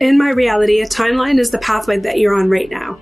in my reality, a timeline is the pathway that you're on right now.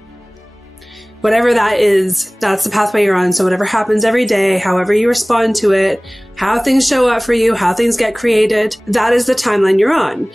Whatever that is, that's the pathway you're on. So whatever happens every day, however you respond to it, how things show up for you, how things get created, that is the timeline you're on.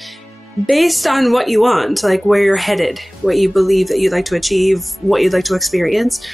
Based on what you want, like where you're headed, what you believe that you'd like to achieve, what you'd like to experience,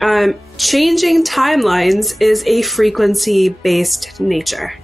um, changing timelines is a frequency based nature.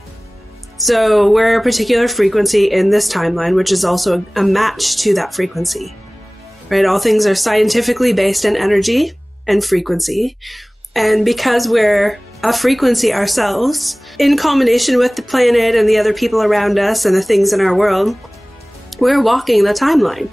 So we're a particular frequency in this timeline, which is also a match to that frequency. Right? All things are scientifically based in energy and frequency. And because we're a frequency ourselves, in combination with the planet and the other people around us and the things in our world, we're walking the timeline.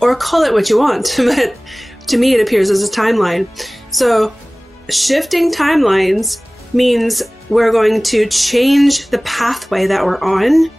Or call it what you want, but to me it appears as a timeline. So shifting timelines means we're going to change the pathway that we're on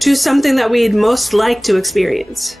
to something that we'd most like to experience.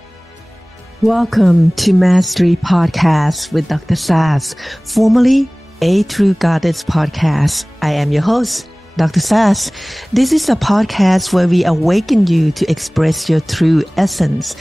Welcome to Mastery Podcast with Dr. Sass, formerly A True Goddess Podcast. I am your host, Dr. Sass. This is a podcast where we awaken you to express your true essence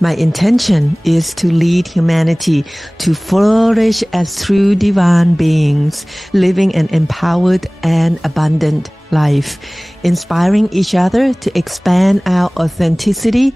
my intention is to lead humanity to flourish as true divine beings, living an empowered and abundant life, inspiring each other to expand our authenticity,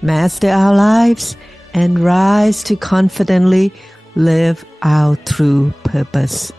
master our lives, and rise to confidently live our true purpose.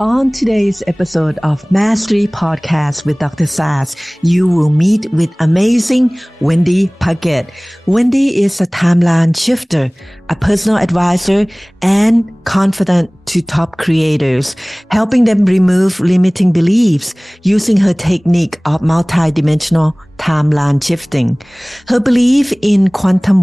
On today's episode of Mastery Podcast with Dr. Sass, you will meet with amazing Wendy Paquette. Wendy is a timeline shifter, a personal advisor, and confident to top creators, helping them remove limiting beliefs using her technique of multidimensional timeline shifting. Her belief in quantum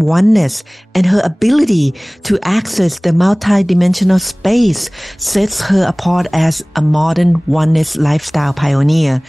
oneness and her ability to access the multidimensional space sets her apart as a modern oneness lifestyle pioneer.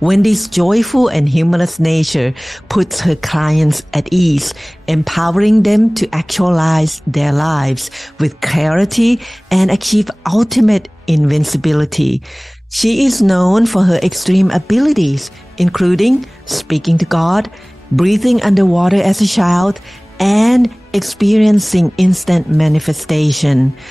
Wendy's joyful and humorous nature puts her clients at ease, empowering them to actualize their lives with clarity and achieve ultimate invincibility. She is known for her extreme abilities, including speaking to God, breathing underwater as a child, and experiencing instant manifestation.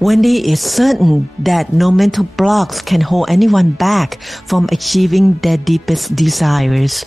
Wendy is certain that no mental blocks can hold anyone back from achieving their deepest desires.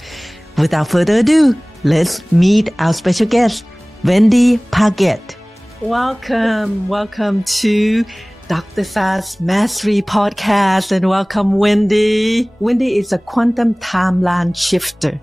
Without further ado, let's meet our special guest, Wendy Paquette. Welcome, welcome to Dr. Sass Mastery Podcast and welcome Wendy. Wendy is a quantum timeline shifter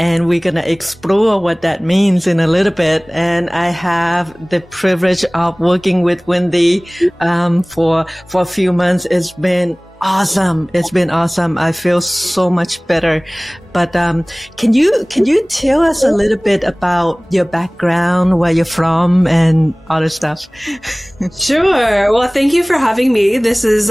and we're going to explore what that means in a little bit. And I have the privilege of working with Wendy um, for for a few months. It's been awesome. It's been awesome. I feel so much better. But um, can you can you tell us a little bit about your background, where you're from, and other stuff? sure. Well, thank you for having me. This is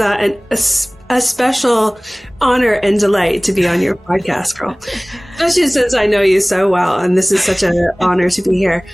uh, an, a a special honor and delight to be on your podcast, girl. Especially since I know you so well, and this is such an honor to be here.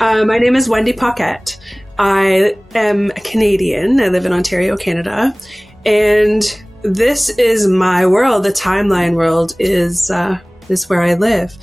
Uh, my name is Wendy Paquette. I am a Canadian. I live in Ontario, Canada, and this is my world. The timeline world is uh, is where I live.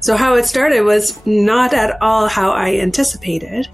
So how it started was not at all how I anticipated.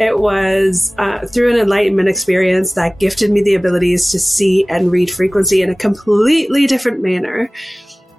It was uh, through an enlightenment experience that gifted me the abilities to see and read frequency in a completely different manner.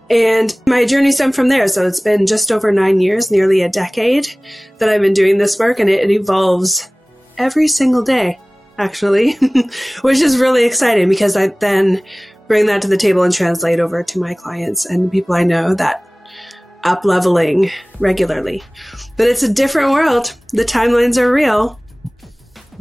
And my journey stemmed from there. So it's been just over nine years, nearly a decade that I've been doing this work, and it, it evolves every single day, actually, which is really exciting because I then bring that to the table and translate over to my clients and people I know that up leveling regularly. But it's a different world. The timelines are real.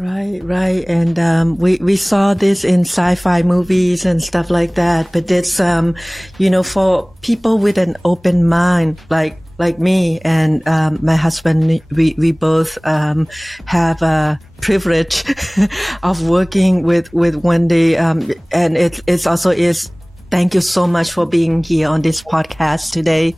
Right, right. And um, we, we saw this in sci-fi movies and stuff like that. But it's, um, you know, for people with an open mind, like like me and um, my husband, we, we both um, have a privilege of working with, with Wendy. Um, and it, it's also is thank you so much for being here on this podcast today.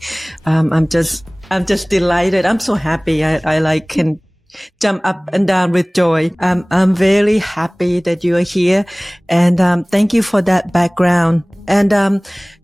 Um, I'm just, I'm just delighted. I'm so happy. I, I like can jump up and down with joy. Um, I'm very happy that you are here and, um, thank you for that background. And, um,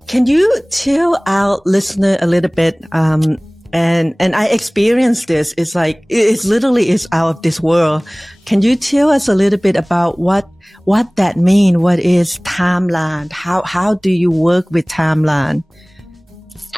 can you tell our listener a little bit, um, and and I experienced this. It's like it's literally is out of this world. Can you tell us a little bit about what what that mean? What is timeline? How how do you work with timeline?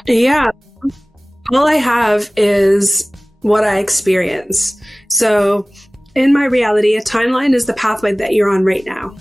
Yeah, all I have is what I experience. So in my reality, a timeline is the pathway that you're on right now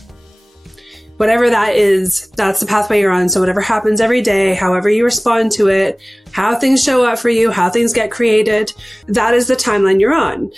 whatever that is, that's the pathway you're on. So whatever happens every day, however you respond to it, how things show up for you, how things get created, that is the timeline you're on.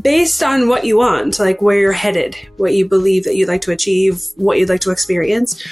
Based on what you want, like where you're headed, what you believe that you'd like to achieve, what you'd like to experience.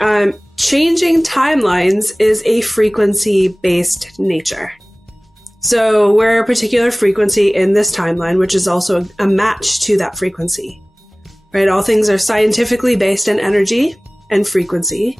Um, changing timelines is a frequency based nature. So we're a particular frequency in this timeline, which is also a match to that frequency right? All things are scientifically based in energy and frequency.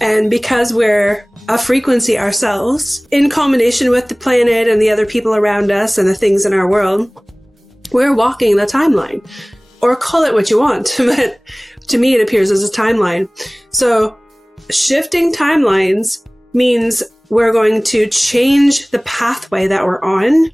And because we're a frequency ourselves, in combination with the planet and the other people around us and the things in our world, we're walking the timeline. Or call it what you want, but to me it appears as a timeline. So shifting timelines means we're going to change the pathway that we're on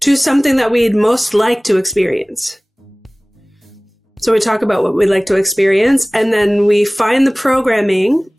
to something that we'd most like to experience. So we talk about what we'd like to experience, and then we find the programming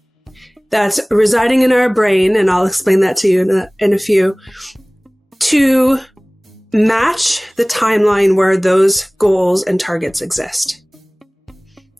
that's residing in our brain, and I'll explain that to you in a, in a few, to match the timeline where those goals and targets exist.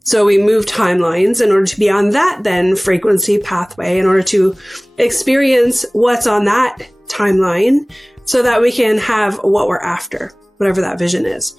So we move timelines in order to be on that then frequency pathway in order to experience what's on that timeline so that we can have what we're after, whatever that vision is.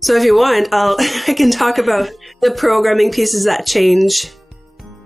So if you want, I'll I can talk about the programming pieces that change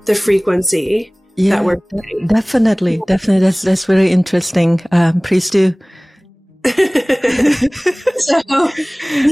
the frequency yeah, that we're doing. Definitely, definitely. That's that's very interesting. Um, please do. so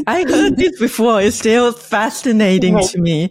I heard this before. It's still fascinating to me.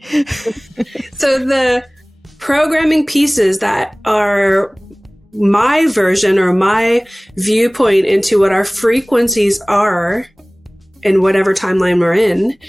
so the programming pieces that are my version or my viewpoint into what our frequencies are in whatever timeline we're in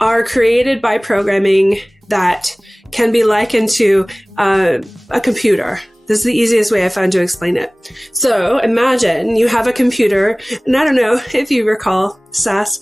are created by programming that can be likened to uh, a computer. This is the easiest way I found to explain it. So imagine you have a computer, and I don't know if you recall Sass,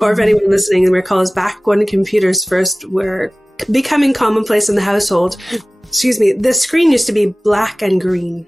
or if anyone listening recalls back when computers first were becoming commonplace in the household. Excuse me, the screen used to be black and green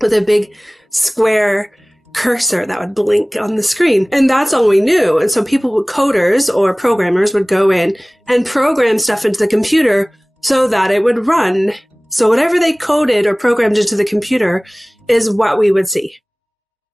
with a big square cursor that would blink on the screen. And that's all we knew. And so people, would, coders or programmers would go in and program stuff into the computer so that it would run. So whatever they coded or programmed into the computer is what we would see,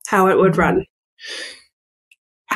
how it would mm-hmm. run.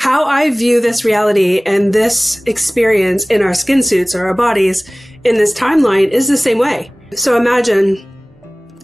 How I view this reality and this experience in our skin suits or our bodies in this timeline is the same way. So imagine,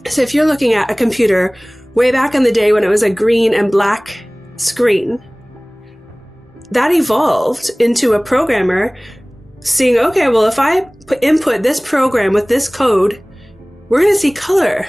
so if you're looking at a computer way back in the day when it was a green and black screen, that evolved into a programmer seeing, okay, well, if I put input this program with this code, we're going to see color.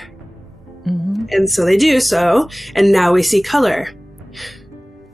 Mm-hmm. And so they do so, and now we see color.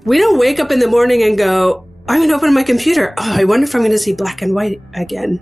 We don't wake up in the morning and go, I'm going to open my computer. Oh, I wonder if I'm going to see black and white again.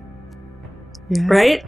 Yeah. Right?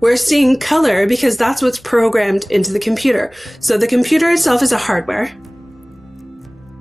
We're seeing color because that's what's programmed into the computer. So the computer itself is a hardware,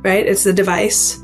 right? It's the device.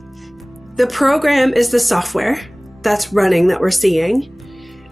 The program is the software that's running that we're seeing.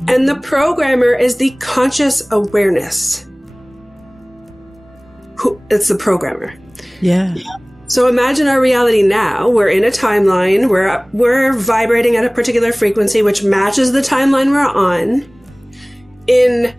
And the programmer is the conscious awareness. Who, It's the programmer. Yeah. So imagine our reality now. We're in a timeline. We're we're vibrating at a particular frequency which matches the timeline we're on. In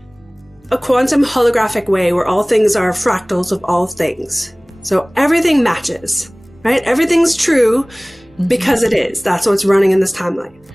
a quantum holographic way where all things are fractals of all things. So everything matches, right? Everything's true mm-hmm. because it is. That's what's running in this timeline.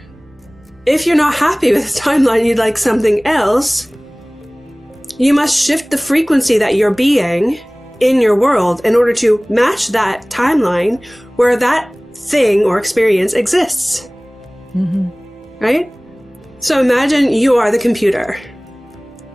If you're not happy with the timeline, you'd like something else, you must shift the frequency that you're being in your world in order to match that timeline where that thing or experience exists. Mm-hmm. Right? So imagine you are the computer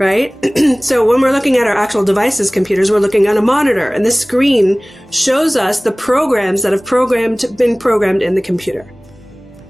right? so when we're looking at our actual devices, computers, we're looking at a monitor, and the screen shows us the programs that have programmed been programmed in the computer.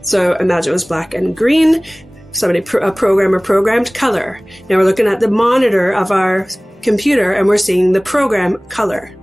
So imagine it was black and green. Somebody, a programmer programmed color. Now we're looking at the monitor of our computer, and we're seeing the program color.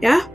Yeah.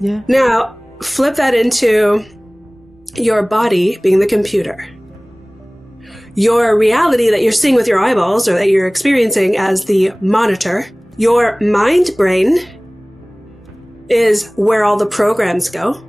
Yeah. Now, flip that into your body being the computer. Your reality that you're seeing with your eyeballs or that you're experiencing as the monitor. Your mind brain is where all the programs go.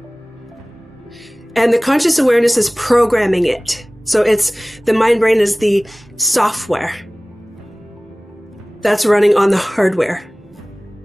And the conscious awareness is programming it. So it's the mind brain is the software that's running on the hardware,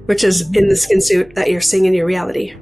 which is in the skin suit that you're seeing in your reality.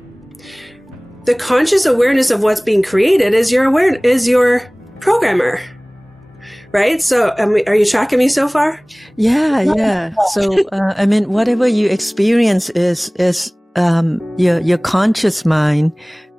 The conscious awareness of what's being created is your aware is your programmer. Right? So, um, are you tracking me so far? Yeah, yeah. So, uh, I mean, whatever you experience is, is, um, your, your conscious mind,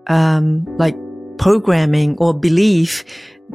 um, like programming or belief.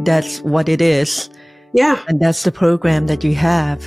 That's what it is. Yeah. And that's the program that you have.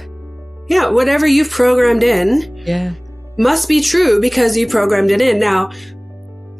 Yeah. Whatever you've programmed in. Yeah. Must be true because you programmed it in. Now,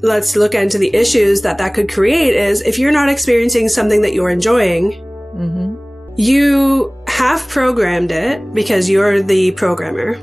let's look into the issues that that could create is if you're not experiencing something that you're enjoying, Mm-hmm. you have programmed it because you're the programmer.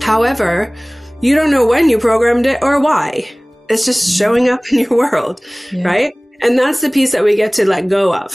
However, you don't know when you programmed it or why. It's just showing up in your world, Yeah. right? And that's the piece that we get to let go of.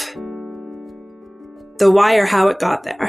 The why or how it got there.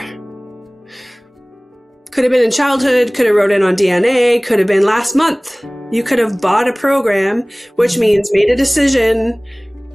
Could have been in childhood, could have wrote in on DNA, could have been last month. You could have bought a program, which means made a decision,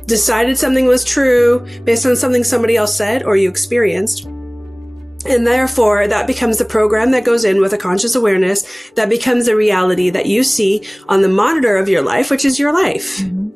decided something was true based on something somebody else said or you experienced. And therefore, that becomes the program that goes in with a conscious awareness that becomes a reality that you see on the monitor of your life, which is your life. Mm-hmm.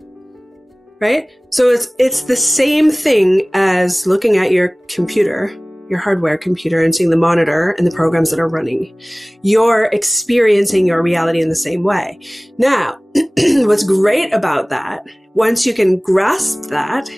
Right? So it's, it's the same thing as looking at your computer, your hardware computer and seeing the monitor and the programs that are running. You're experiencing your reality in the same way. Now, what's great about that, once you can grasp that,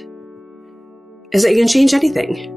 is that you can change anything.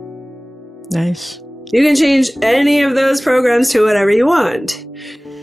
Nice. You can change any of those programs to whatever you want.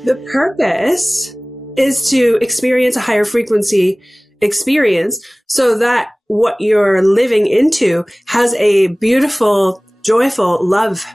The purpose is to experience a higher frequency experience so that what you're living into has a beautiful, joyful love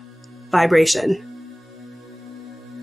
vibration.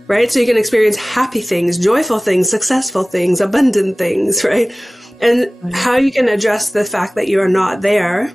Right? So you can experience happy things, joyful things, successful things, abundant things, right? And how you can address the fact that you are not there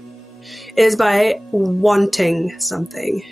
is by wanting something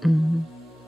mm-hmm.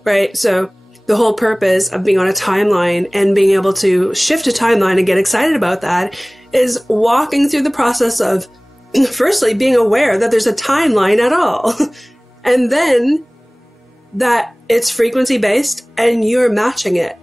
right? So the whole purpose of being on a timeline and being able to shift a timeline and get excited about that is walking through the process of firstly being aware that there's a timeline at all. and then that it's frequency based and you're matching it.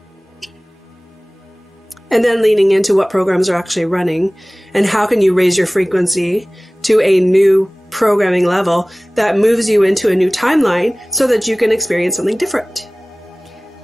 And then leaning into what programs are actually running and how can you raise your frequency to a new programming level that moves you into a new timeline so that you can experience something different.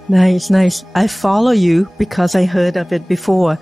Nice, nice. I follow you because I heard of it before,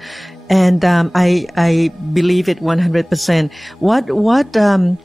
and um, I I believe it one hundred percent. What what um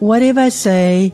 what if I say,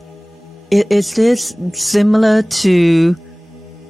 is this similar to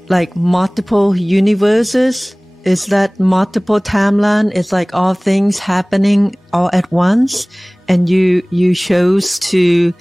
like multiple universes? Is that multiple timeline? It's like all things happening all at once, and you you chose to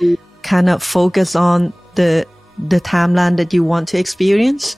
kind of focus on the the timeline that you want to experience.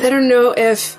I don't know if.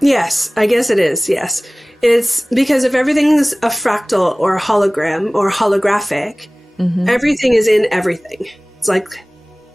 Yes, I guess it is. Yes. It's because if everything's a fractal or a hologram or holographic, mm-hmm. everything is in everything. It's like,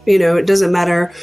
you know, it doesn't matter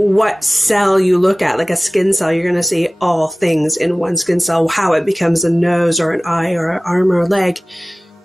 what cell you look at, like a skin cell, you're going to see all things in one skin cell, how it becomes a nose or an eye or an arm or a leg,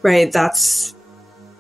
right? That's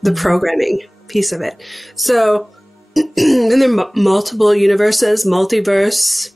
the mm-hmm. programming piece of it. So, and there are mu- multiple universes, multiverse,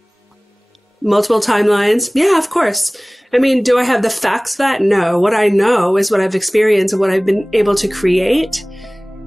multiple timelines. Yeah, of course. I mean, do I have the facts that? No. What I know is what I've experienced and what I've been able to create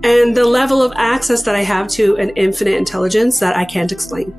and the level of access that I have to an infinite intelligence that I can't explain.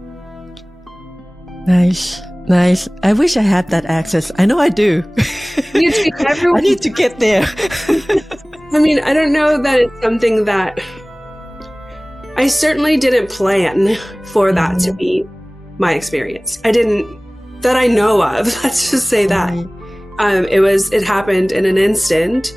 Nice, nice. I wish I had that access. I know I do. You treat I need to get there. I mean, I don't know that it's something that I certainly didn't plan for that to be my experience. I didn't that I know of. Let's just say that. Right. Um, it was it happened in an instant,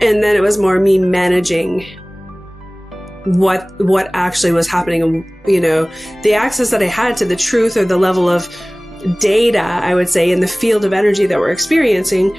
and then it was more me managing what what actually was happening. And you know, the access that I had to the truth or the level of data, I would say, in the field of energy that we're experiencing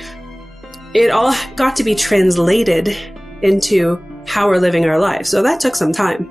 it all got to be translated into how we're living our lives. So that took some time,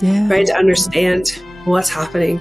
Yeah. right, to understand what's happening,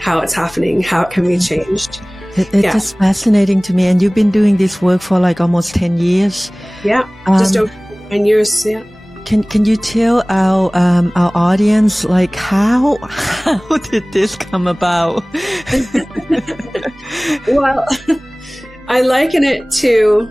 how it's happening, how it can be changed. It, it's Yeah. just fascinating to me. And you've been doing this work for like almost 10 years. Yeah, just Um, over nine years. Yeah. Can can you tell our um, our audience like how how did this come about? Well, I liken it to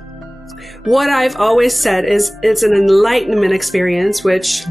what I've always said is it's an enlightenment experience, which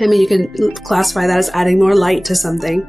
I mean, you can classify that as adding more light to something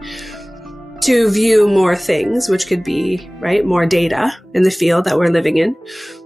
to view more things, which could be, right, more data in the field that we're living in.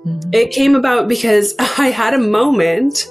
Mhm. It came about because I had a moment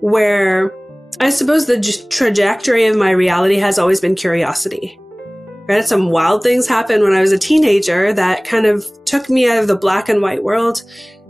where I suppose the j- trajectory of my reality has always been curiosity. Right? Some wild things happened when I was a teenager that kind of took me out of the black and white world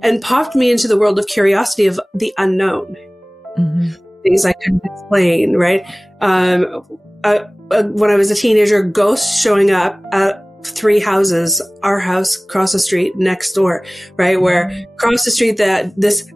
and popped me into the world of curiosity of the unknown Mhm. things I couldn't explain, right? Um, uh, uh, when I was a teenager, ghosts showing up at three houses, our house across the street next door, right? Where across the street that this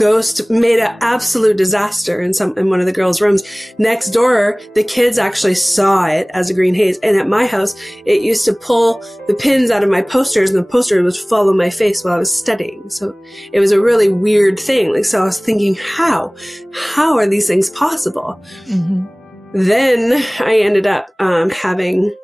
ghost made an absolute disaster in some in one of the girls' rooms. Next door, the kids actually saw it as a green haze. And at my house, it used to pull the pins out of my posters and the poster would follow my face while I was studying. So it was a really weird thing. Like so I was thinking, how? How are these things possible? Mhm. Then I ended up um, having,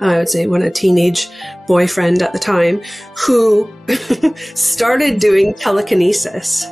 I would say, when a teenage boyfriend at the time who started doing telekinesis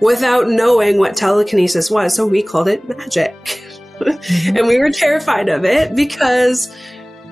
without knowing what telekinesis was. So we called it magic. and we were terrified of it because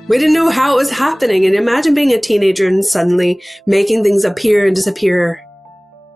we didn't know how it was happening. And imagine being a teenager and suddenly making things appear and disappear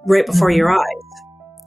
right before Mhm. your eyes.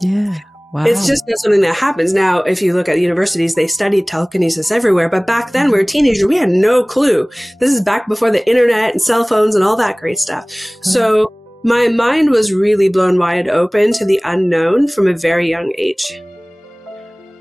Yeah. Wow. It's just not something that happens. Now, if you look at universities, they study telekinesis everywhere. But back then, we were teenagers. We had no clue. This is back before the internet and cell phones and all that great stuff. So my mind was really blown wide open to the unknown from a very young age.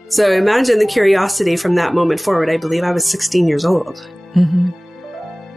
So imagine the curiosity from that moment forward. I believe I was 16 years old Mhm.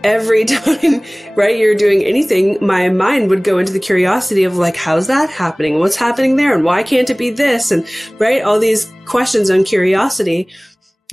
Every time, right, you're doing anything, my mind would go into the curiosity of like, how's that happening? What's happening there? And why can't it be this? And right, all these questions on curiosity.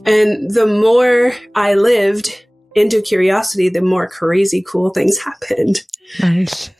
And the more I lived into curiosity, the more crazy cool things happened. Nice.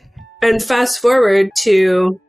And fast forward to,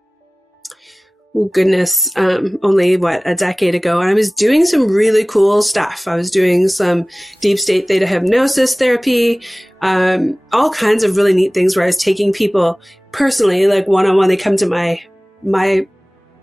oh goodness, um, only what, a decade ago, and I was doing some really cool stuff. I was doing some deep state theta hypnosis therapy, um, all kinds of really neat things where I was taking people personally, like one on one, they come to my, my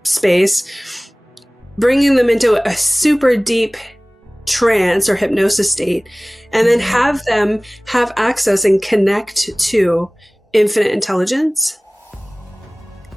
space, bringing them into a super deep trance or hypnosis state, and then have them have access and connect to infinite intelligence.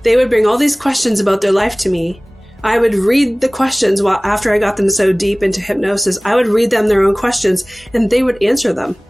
They would bring all these questions about their life to me. I would read the questions while after I got them so deep into hypnosis, I would read them their own questions and they would answer them.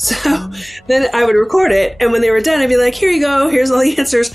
So then I would record it and when they were done, I'd be like, here you go, here's all the answers.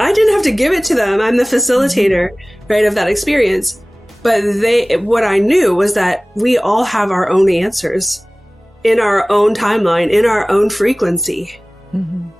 I didn't have to give it to them. I'm the facilitator, right, of that experience. But they, what I knew was that we all have our own answers in our own timeline, in our own frequency. Mhm.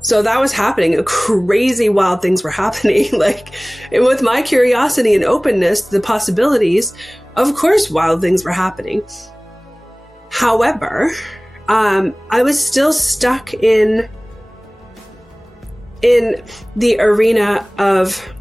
So that was happening. Crazy wild things were happening. like and with my curiosity and openness to the possibilities, of course, wild things were happening. However, um, I was still stuck in in the arena of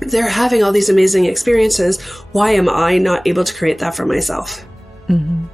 they're having all these amazing experiences. Why am I not able to create that for myself? Mhm.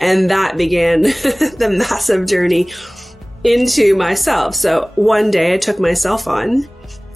And that began the massive journey into myself. So one day I took myself on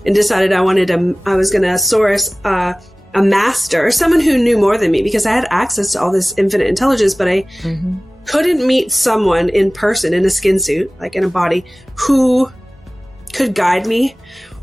and decided I wanted to, I was going to source uh, a master, someone who knew more than me because I had access to all this infinite intelligence, but I Mhm. couldn't meet someone in person in a skin suit, like in a body, who could guide me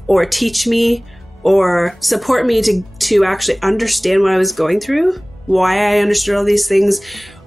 or teach me or support me to, to actually understand what I was going through, why I understood all these things,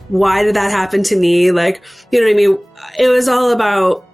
why did that happen to me? Like, you know what I mean? It was all about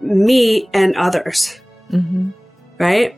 me and others, Mhm. right?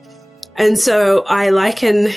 And so I liken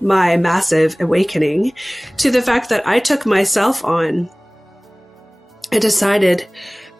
my massive awakening to the fact that I took myself on. I decided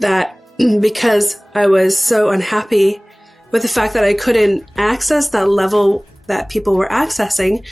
that because I was so unhappy with the fact that I couldn't access that level that people were accessing,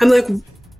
I'm like,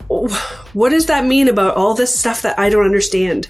what does that mean about all this stuff that I don't understand?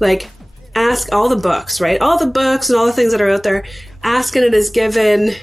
Like, ask all the books, right? All the books and all the things that are out there. Ask and it is given.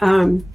Um,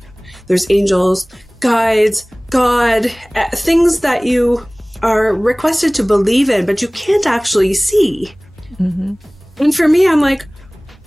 there's angels, guides, God, uh, things that you are requested to believe in, but you can't actually see. Mm-hmm. And for me, I'm like,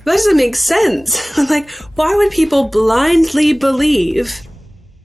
that doesn't make sense. like, why would people blindly believe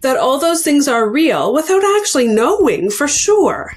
that all those things are real without actually knowing for sure?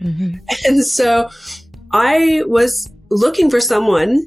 Mm-hmm. And so I was looking for someone,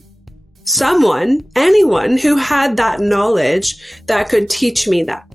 someone, anyone who had that knowledge that could teach me that.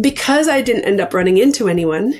Because I didn't end up running into anyone,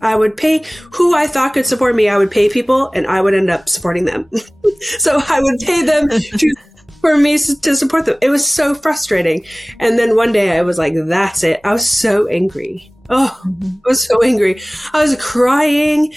I would pay who I thought could support me. I would pay people and I would end up supporting them. so I would pay them to, for me to support them. It was so frustrating. And then one day I was like, that's it. I was so angry. Oh, mm-hmm. I was so angry. I was crying.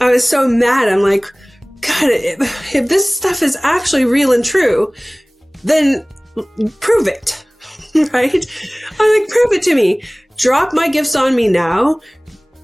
I was so mad. I'm like, God, if, if this stuff is actually real and true, then prove it. right? I'm like, prove it to me. Drop my gifts on me now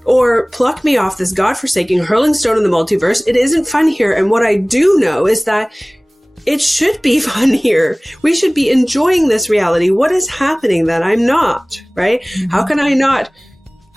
or pluck me off this godforsaking hurling stone in the multiverse. It isn't fun here. And what I do know is that it should be fun here. We should be enjoying this reality. What is happening that I'm not, right? Mm-hmm. How can I not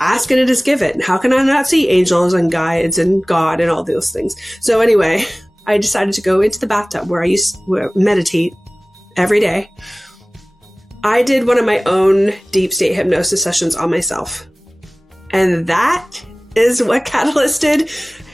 ask and it is given? How can I not see angels and guides and God and all those things? So anyway, I decided to go into the bathtub where I used to meditate every day. I did one of my own deep state hypnosis sessions on myself. And that is what catalysted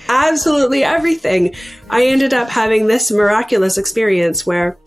absolutely everything. I ended up having this miraculous experience where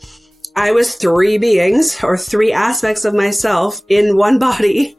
I was three beings or three aspects of myself in one body,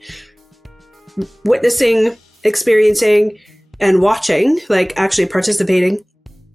witnessing, experiencing, and watching, like actually participating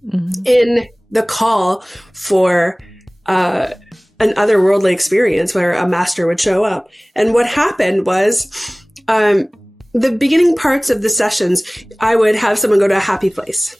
mm-hmm. in the call for uh, an otherworldly experience where a master would show up. And what happened was, um, the beginning parts of the sessions, I would have someone go to a happy place.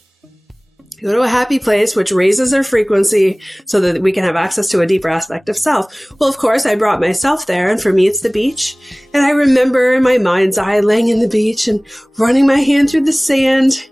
Go to a happy place, which raises their frequency so that we can have access to a deeper aspect of self. Well, of course, I brought myself there, and for me, it's the beach. And I remember in my mind's eye laying in the beach and running my hand through the sand.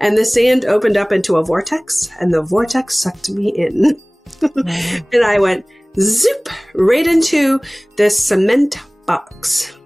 And the sand opened up into a vortex, and the vortex sucked me in. and I went zoop right into this cement box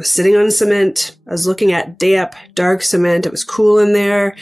was sitting on cement. I was looking at damp, dark cement. It was cool in there.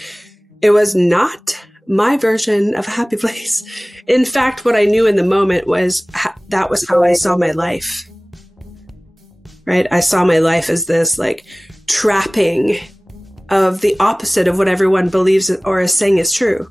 It was not my version of a happy place. In fact, what I knew in the moment was ha- that was how I saw my life. Right? I saw my life as this like trapping of the opposite of what everyone believes or is saying is true.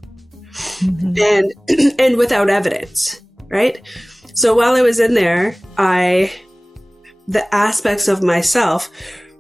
Mm-hmm. And and without evidence, right? So while I was in there, I the aspects of myself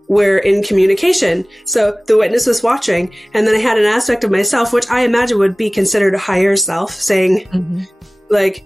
were in communication. So the witness was watching, and then I had an aspect of myself, which I imagine would be considered a higher self, saying, mm-hmm. like,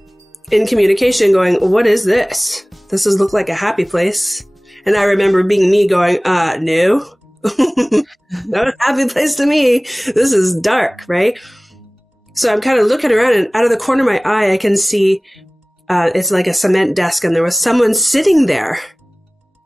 in communication, going, What is this? This does look like a happy place. And I remember being me going, uh, no. Not a happy place to me. This is dark, right? So I'm kind of looking around, and out of the corner of my eye, I can see uh, it's like a cement desk, and there was someone sitting there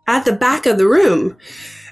at the back of the room.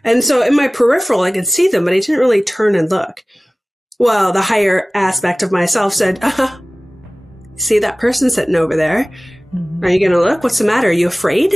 And so in my peripheral, I could see them, but I didn't really turn and look. Well, the higher aspect of myself said, uh, see that person sitting over there? Mm-hmm. Are you going to look? What's the matter? Are you afraid?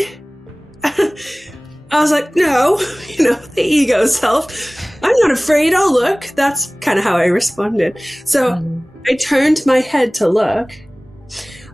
I was like, no, you know, the ego self. I'm not afraid. I'll look. That's kind of how I responded. So mm-hmm. I turned my head to look.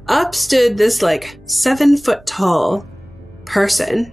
Up stood this like seven foot tall person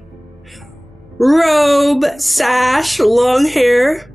robe, sash, long hair.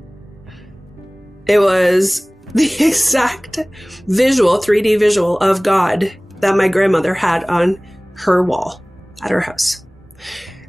It was the exact visual, 3D visual of God that my grandmother had on her wall at her house.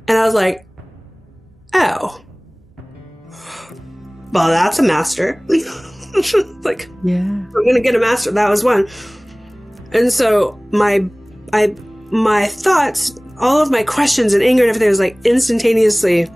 And I was like, oh, well, that's a master. like, yeah, I'm gonna get a master. That was one. And so my, I, my thoughts all of my questions and anger and everything was like instantaneously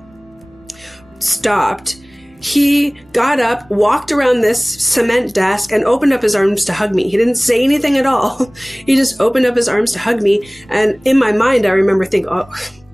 stopped. he got up, walked around this cement desk, and opened up his arms to hug me. He didn't say anything at all. He just opened up his arms to hug me. And in my mind, I remember thinking, oh,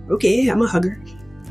okay, I'm a hugger.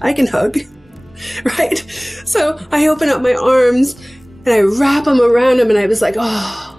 I can hug. right? So I open up my arms and I wrap them around him, and I was like, oh.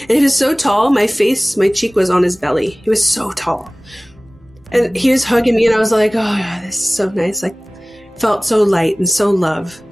And he was so tall, my face, my cheek was on his belly. He was so tall. And he was hugging me, and I was like, oh, this is so nice. Like, felt so light and so love.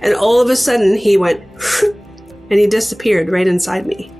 And all of a sudden, he went, and he disappeared right inside me.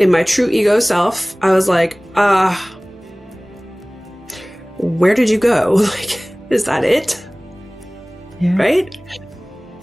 In my true ego self, I was like, ah, uh, where did you go? Like, is that it? Yeah. Right?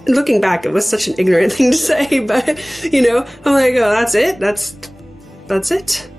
Looking back, it was such an ignorant thing to say, but you know, I'm like, oh, that's it? That's that's it.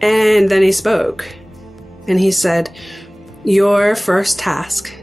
And then he spoke. And he said, Your first task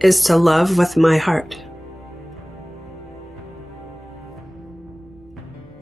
is to love with my heart.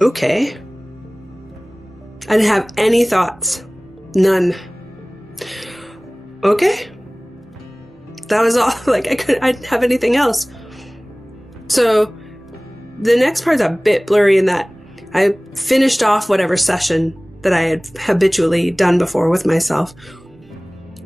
Okay. I didn't have any thoughts. None. Okay. That was all. Like, I couldn't, I didn't have anything else. So, the next part's a bit blurry in that I finished off whatever session that I had habitually done before with myself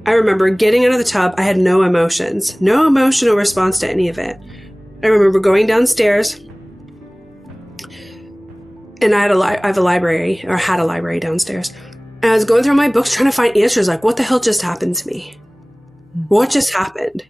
I remember getting out of the tub. I had no emotions, no emotional response to any of it. I remember going downstairs, and I had a li- I have a library or had a library downstairs. And I was going through my books trying to find answers. Like, what the hell just happened to me? Hmm. What just happened?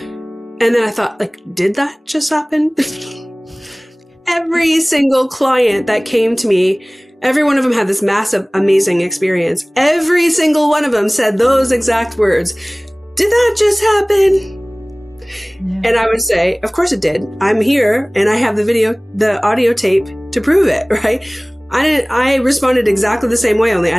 And then I thought, like, did that just happen? Every single client that came to me Every one of them had this massive, amazing experience. Every single one of them said those exact words. Did that just happen? Yeah. And I would say, of course it did. I'm here and I have the video, the audio tape to prove it, right? I didn't, I responded exactly the same way, only I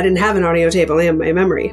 didn't have an audio tape, only have my memory.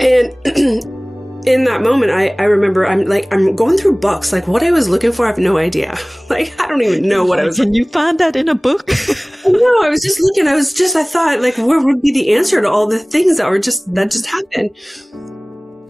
And in that moment, I, I remember I'm like, I'm going through books. Like, what I was looking for, I have no idea. Like, I don't even know what I was. Can you find that in a book? no, I was just looking. I was just, I thought, like, where would be the answer to all the things that were just, that just happened?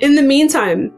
In the meantime,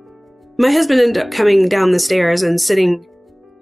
my husband ended up coming down the stairs and sitting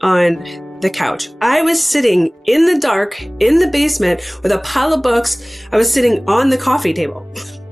on the couch. I was sitting in the dark in the basement with a pile of books. I was sitting on the coffee table.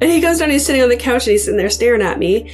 And he goes down, he's sitting on the couch and he's sitting there staring at me.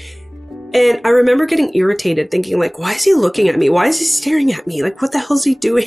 And I remember getting irritated, thinking, like, why is he looking at me? Why is he staring at me? Like, what the hell is he doing?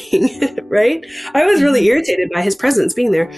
right? I was really mm-hmm. irritated by his presence being there.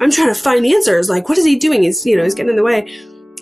I'm trying to find answers. Like, what is he doing? He's, you know, he's getting in the way.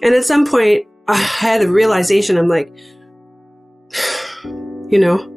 And at some point, I had a realization. I'm like, you know,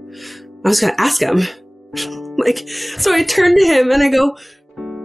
I was going to ask him. like, so I turned to him and I go,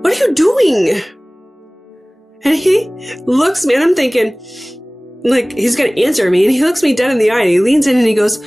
what are you doing? And he looks me, and I'm thinking, like, he's going to answer me. And he looks me dead in the eye and he leans in and he goes,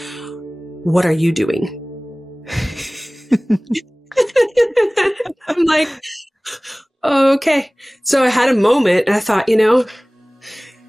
What are you doing? I'm like, okay. So I had a moment and I thought, you know,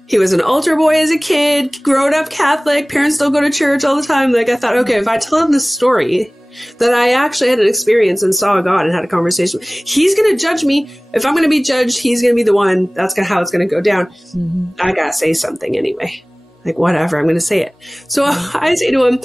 he was an altar boy as a kid, grown up Catholic, parents still go to church all the time. Like, I thought, okay, if I tell him this story, that I actually had an experience and saw God and had a conversation. He's going to judge me. If I'm going to be judged, he's going to be the one. That's gonna, how it's going to go down. Mm-hmm. I got to say something anyway. Like, whatever, I'm going to say it. So I say to him,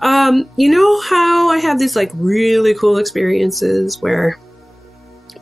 um, you know how I have these like really cool experiences where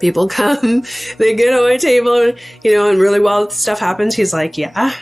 people come, they get on my table, you know, and really wild stuff happens. He's like, yeah.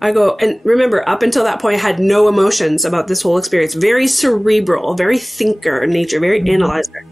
I go, and remember, up until that point, I had no emotions about this whole experience. Very cerebral, very thinker in nature, very mm-hmm. analyzer.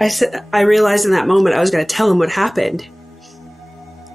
I said, I realized in that moment I was going to tell him what happened.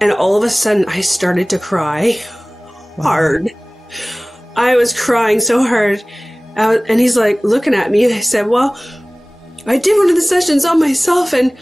And all of a sudden, I started to cry wow. hard. I was crying so hard. Was, and he's like looking at me, and I said, Well, I did one of the sessions on myself, and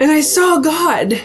and I saw God.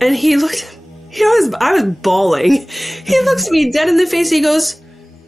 And he looked he was, I was bawling. He looks me dead in the face. He goes,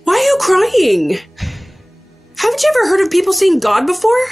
Why are you crying? Haven't you ever heard of people seeing God before?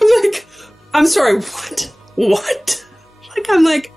I'm like, I'm sorry, what? What? Like, I'm like,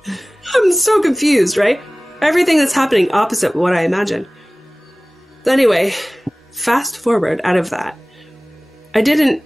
I'm so confused, right? Everything that's happening opposite what I imagined. Anyway, fast forward out of that. I didn't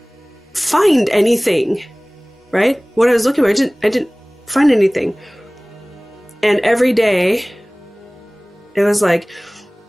find anything, right? What I was looking for, I didn't, I didn't find anything. And every day, It was like,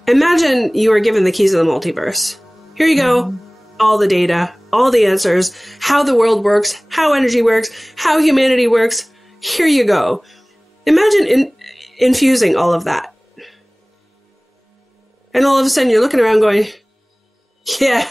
imagine you were given the keys of the multiverse. Here you go, mm-hmm. all the data, all the answers, how the world works, how energy works, how humanity works. Here you go. Imagine in, infusing all of that. And all of a sudden you're looking around going, yeah,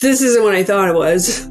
this isn't what I thought it was.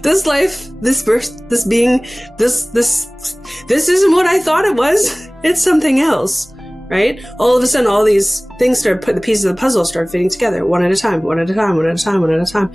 This life, this birth, this being, this, this, this isn't what I thought it was. It's something else, right? All of a sudden, all these things start put the pieces of the puzzle start fitting together one at a time, one at a time, one at a time, one at a time.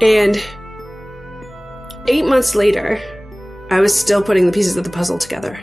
And eight months later, I was still putting the pieces of the puzzle together.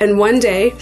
And one day,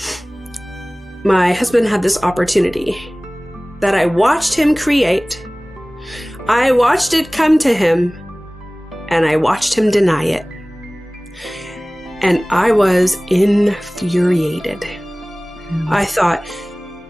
my husband had this opportunity that I watched him create. I watched it come to him, and I watched him deny it. And I was infuriated. Mm. I thought,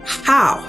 how?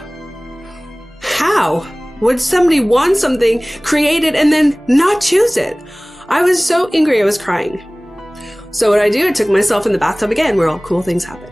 How would somebody want something, created and then not choose it? I was so angry, I was crying. So what I do, I took myself in the bathtub again, where all cool things happen.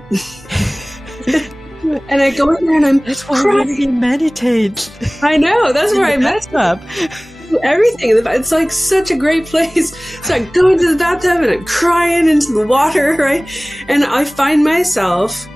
and I go in there and I'm that's where you meditate. I know that's where I messed up. Everything. It's like such a great place. So I go into the bathtub and I'm crying into the water, right? And I find myself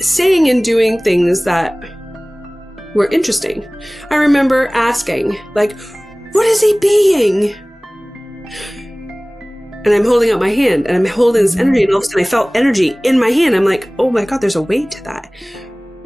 saying and doing things that were interesting. I remember asking, like, what is he being? And I'm holding out my hand and I'm holding this energy and all of a sudden I felt energy in my hand. I'm like, oh my God, there's a weight to that.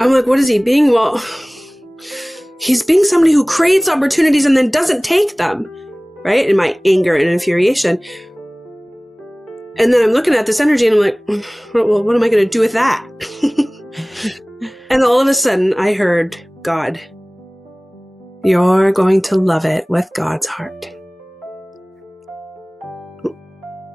I'm like, what is he being? Well, he's being somebody who creates opportunities and then doesn't take them, right? In my anger and infuriation. And then I'm looking at this energy and I'm like, well, what am I going to do with that? and all of a sudden I heard God, you're going to love it with God's heart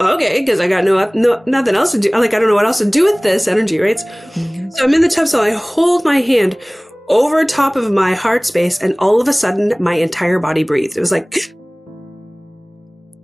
okay, because I got no, no nothing else to do. Like I don't know what else to do with this energy, right? Mm-hmm. So I'm in the tub, so I hold my hand over top of my heart space, and all of a sudden, my entire body breathed. It was like,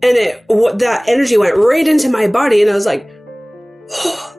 and it what, that energy went right into my body, and I was like, oh,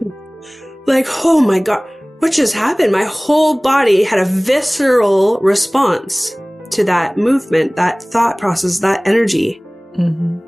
like oh my god, what just happened? My whole body had a visceral response to that movement, that thought process, that energy. Mm-hmm.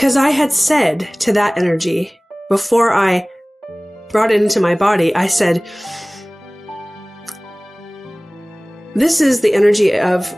Because I had said to that energy before I brought it into my body, I said, This is the energy of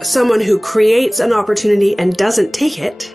someone who creates an opportunity and doesn't take it.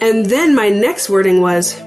And then my next wording was,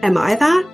Am I that?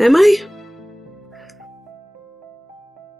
Am I?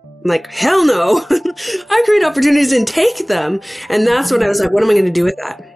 I'm like, hell no. I create opportunities and take them. And that's when I was like, what am I going to do with that?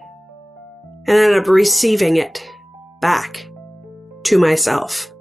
And ended up receiving it back to myself.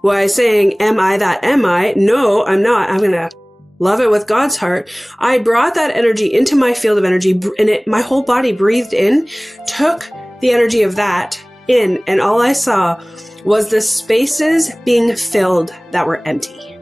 Why saying, am I that am I? No, I'm not. I'm going to love it with God's heart. I brought that energy into my field of energy and it, my whole body breathed in, took the energy of that in, and all I saw was the spaces being filled that were empty.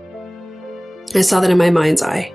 I saw that in my mind's eye.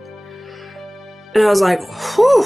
And I was like, whew,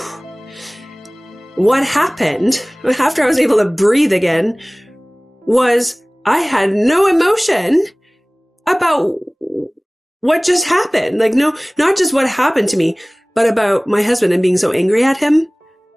what happened after I was able to breathe again was I had no emotion about what just happened. Like, no, not just what happened to me, but about my husband and being so angry at him.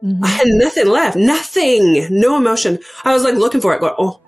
Mm-hmm. I had nothing left. Nothing. No emotion. I was like looking for it, going, oh,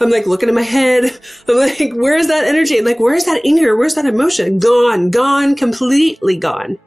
I'm like looking in my head. I'm like, where's that energy? Like, where's that anger? Where's that emotion? Gone, gone, completely gone.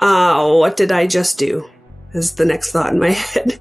Oh, what did I just do? Is the next thought in my head.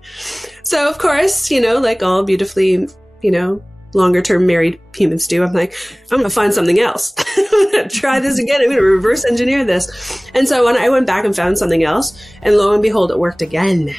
So, of course, you know, like all beautifully, you know, longer term married humans do, I'm like, I'm going to find something else. I'm going to try this again. I'm going to reverse engineer this. And so when I went back and found something else, and lo and behold, it worked again.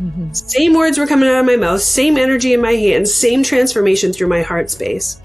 Mm-hmm. Same words were coming out of my mouth, same energy in my hands, same transformation through my heart space,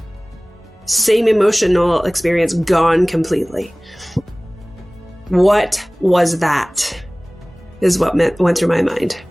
same emotional experience gone completely. What was that? Is what went through my mind.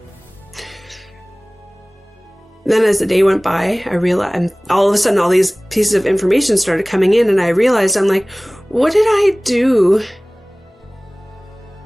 Then, as the day went by, I realized, and all of a sudden, all these pieces of information started coming in, and I realized, I'm like, what did I do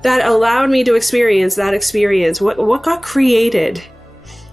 that allowed me to experience that experience? What what got created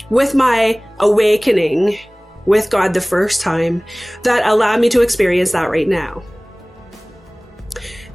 with my awakening with God the first time that allowed me to experience that right now.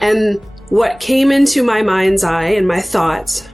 And what came into my mind's eye and my thoughts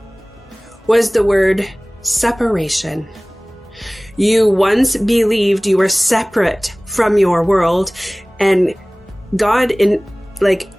was the word separation. You once believed you were separate from your world and God in like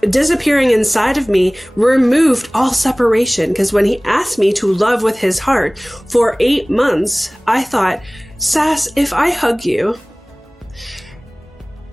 disappearing inside of me removed all separation. Because when he asked me to love with his heart for 8 months I thought Sass if I hug you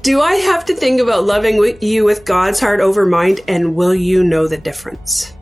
do I have to think about loving you with God's heart over mind? And will you know the difference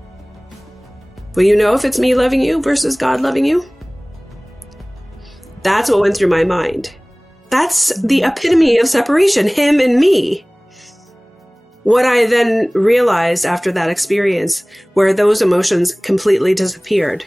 Will you know if it's me loving you versus God loving you that's what went through my mind. That's the epitome of separation, him and me. What I then realized after that experience, where those emotions completely disappeared,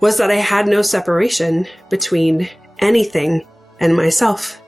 was that I had no separation between anything and myself.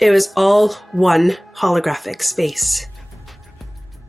It was all one holographic space.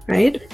Right?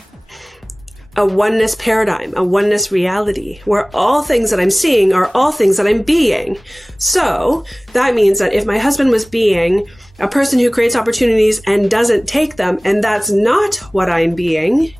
A oneness paradigm, a oneness reality, where all things that I'm seeing are all things that I'm being. So that means that if my husband was being a person who creates opportunities and doesn't take them, and that's not what I'm being,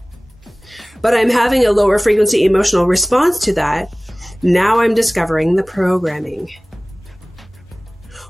but I'm having a lower frequency emotional response to that, now I'm discovering the programming.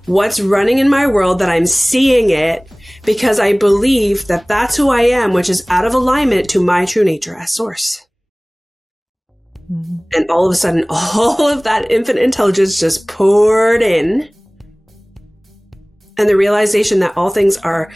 What's running in my world that I'm seeing it because I believe that that's who I am, which is out of alignment to my true nature as source. Mm-hmm. And all of a sudden, all of that infinite intelligence just poured in. And the realization that all things are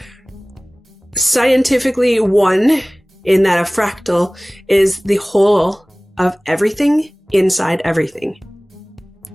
scientifically one, in that a fractal is the whole of everything inside everything,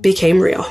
became real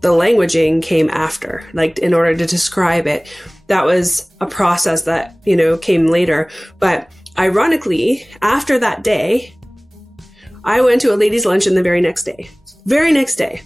the languaging came after, like in order to describe it. That was a process that, you know, came later. But ironically, after that day, I went to a ladies' luncheon the very next day. Very next day.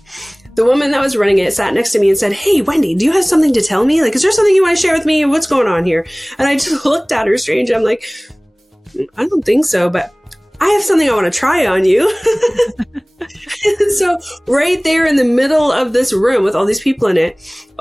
The woman that was running it sat next to me and said, Hey, Wendy, do you have something to tell me? Like, is there something you want to share with me? What's going on here? And I just looked at her strange. I'm like, mm, I don't think so, but I have something I want to try on you. so right there in the middle of this room with all these people in it,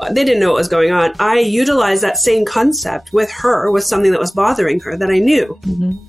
they didn't know what was going on. I utilized that same concept with her with something that was bothering her that I knew. Mm-hmm.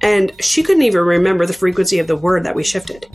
And she couldn't even remember the frequency of the word that we shifted.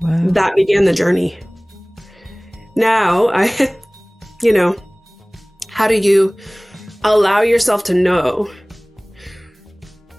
Wow. That began the journey. Now, I, you know, how do you allow yourself to know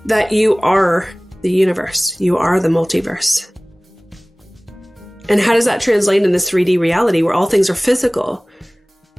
that you are the universe. You are the multiverse. And how does that translate in this 3D reality where all things are physical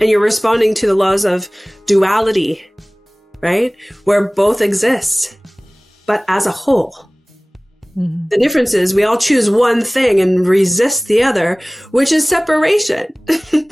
and you're responding to the laws of duality, right? Where both exist, but as a whole. Mm-hmm. The difference is we all choose one thing and resist the other, which is separation,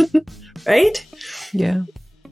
right? Yeah.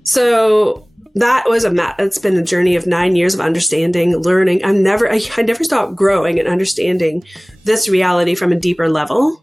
So that was a mat. It's been a journey of nine years of understanding, learning. I'm never, I, I never stopped growing and understanding this reality from a deeper level.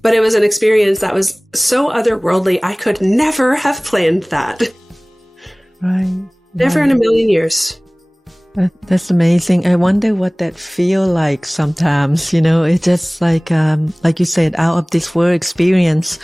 But it was an experience that was so otherworldly. I could never have planned that. Right. Never right. in a million years. That, that's amazing. I wonder what that feel like sometimes, you know, it's just like, um, like you said, out of this world experience.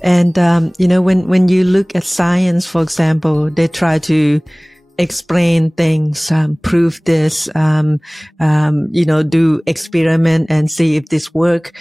And, um, you know, when, when you look at science, for example, they try to, explain things, um, prove this, um, um, you know, do experiment and see if this work.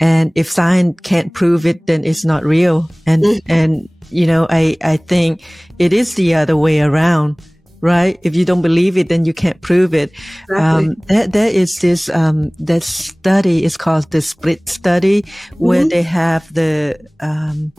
And if science can't prove it, then it's not real. And, mm-hmm. and, you know, I, I think it is the other way around right? If you don't believe it, then you can't prove it. Exactly. Um, there, there is this, um, that study is called the split study where mm-hmm. they have the, um,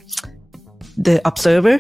the observer.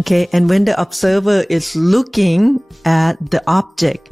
Okay. And when the observer is looking at the object,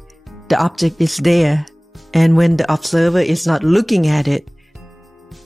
the object is there. And when the observer is not looking at it,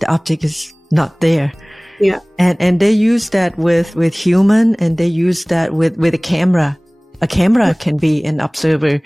the object is not there. Yeah. And, and they use that with, with human and they use that with, with a camera a camera can be an observer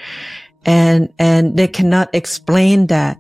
and, and they cannot explain that.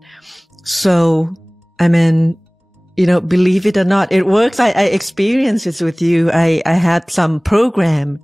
So, I mean, you know, believe it or not, it works. I, I experienced this with you. I, I had some program,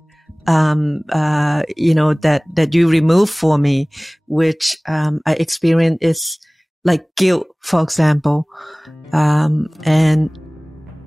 um, uh, you know, that, that you removed for me, which, um, I experienced is like guilt, for example. Um, and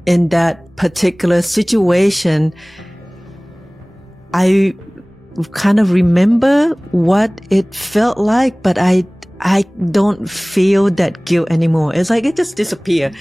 in that particular situation, I kind of remember what it felt like, but I I don't feel that guilt anymore. It's like it just disappear.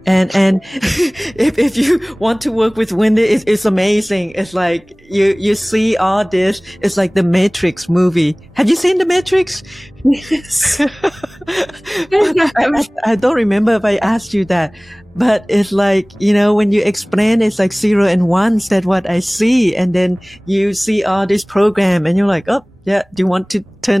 And, and if, if you want to work with Wendy, it's, it's amazing. It's like you, you see all this. It's like the Matrix movie. Have you seen the Matrix? Yes. I, I, I don't remember if I asked you that, but it's like, you know, when you explain it's like zero and ones, that what I see. And then you see all this program and you're like, oh, yeah, do you want to turn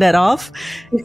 that off?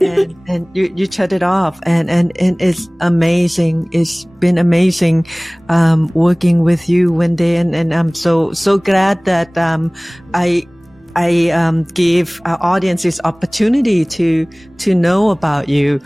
and, and you, you shut it off. And, and, and it's amazing. It's been amazing, um, working with you, Wendy. And, and I'm so, so glad that, um, I, I, um, give our audience this opportunity to, to know about you.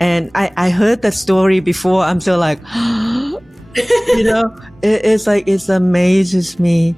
And I, I heard that story before. I'm so like, you know, it, it's like, it amazes me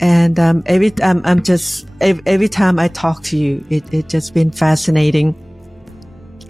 and um, every time I'm just every, every, time I talk to you, it it just been fascinating.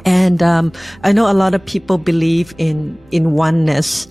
And um, I know a lot of people believe in in oneness,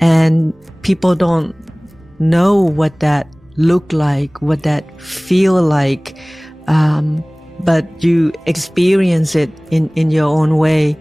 and people don't know what that look like, what that feel like. Um, but you experience it in, in your own way.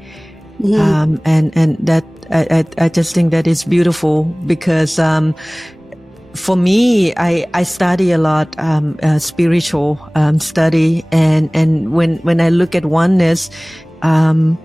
Mm-hmm. Um, and, and that, I, I, I, just think that is beautiful because, um, for me, I, I study a lot um, uh, spiritual um, study, and and when when I look at oneness, um,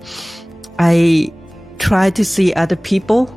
I try to see other people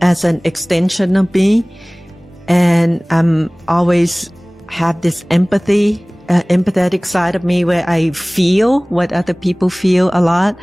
as an extension of me, and I'm always have this empathy, uh, empathetic side of me where I feel what other people feel a lot,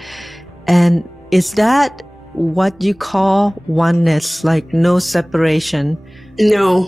and is that what you call oneness, like no separation? No,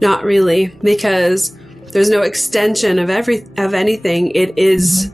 not really, because there's no extension of every of anything. It is,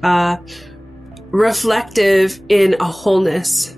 mm-hmm. uh, reflective in a wholeness.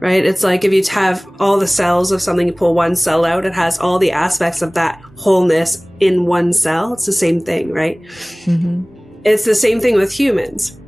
Right? It's like if you have all the cells of something, you pull one cell out, it has all the aspects of that wholeness in one cell. It's the same thing, right? Mm-hmm. It's the same thing with humans.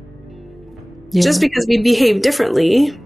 Yeah. Just because we behave differently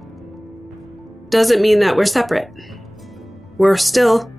doesn't mean that we're separate. We're still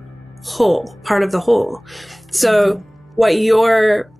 whole, part of the whole. So what you're,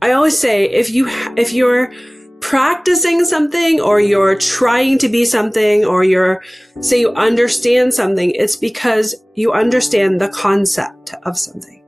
I always say, if you, if you're practicing something or you're trying to be something or you're, say you understand something, it's because you understand the concept of something.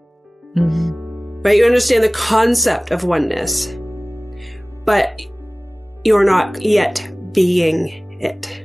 Mm-hmm. Right? You understand the concept of oneness, but you're not yet being it.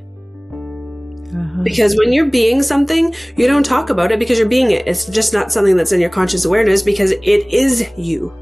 Because when you're being something, you don't talk about it because you're being it. It's just not something that's in your conscious awareness because it is you.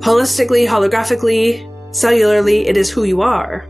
Holistically, holographically, cellularly, it is who you are.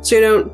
So you don't,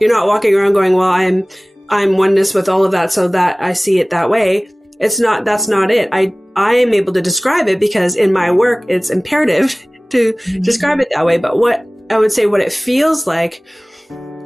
you're not walking around going, well, I'm, I'm oneness with all of that so that I see it that way. It's not, that's not it. I, I am able to describe it because in my work, it's imperative to mm-hmm. describe it that way. But what I would say, what it feels like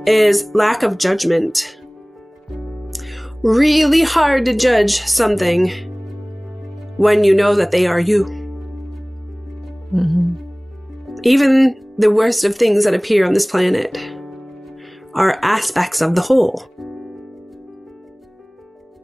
is lack of judgment. Really hard to judge something when you know that they are you. Mm-hmm. Even the worst of things that appear on this planet are aspects of the whole.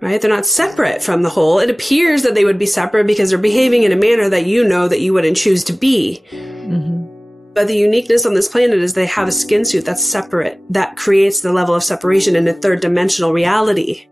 Right? They're not separate from the whole. It appears that they would be separate because they're behaving in a manner that you know that you wouldn't choose to be. Mm-hmm. But the uniqueness on this planet is they have a skin suit that's separate, that creates the level of separation in a third dimensional reality.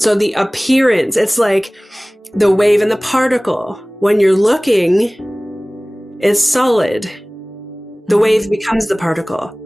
So the appearance, it's like the wave and the particle. When you're looking, it's solid. The mm-hmm. wave becomes the particle.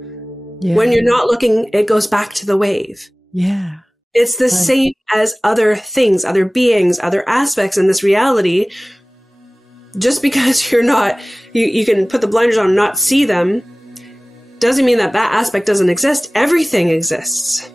Yeah. When you're not looking, it goes back to the wave. Yeah. It's the right. same as other things, other beings, other aspects in this reality just because you're not you, you can put the blinders on and not see them doesn't mean that that aspect doesn't exist everything exists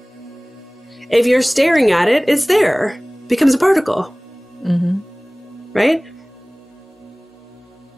if you're staring at it it's there. It becomes a particle. Mm-hmm. right?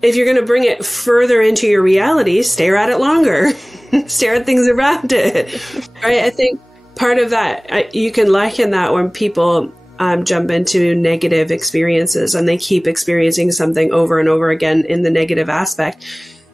If you're going to bring it further into your reality stare at it longer. Stare at things around it. Right? I think part of that I, you can liken that when people um, jump into negative experiences and they keep experiencing something over and over again in the negative aspect,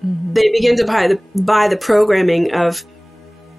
mm-hmm. they begin to buy the buy the programming of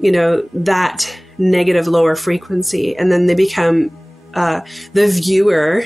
you know, that negative lower frequency. And then they become uh, the viewer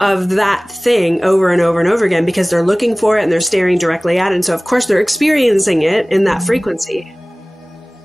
of that thing over and over and over again because they're looking for it and they're staring directly at it. And so, of course, they're experiencing it in that frequency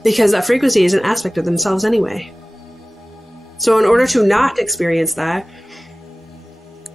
because that frequency is an aspect of themselves anyway. So, in order to not experience that,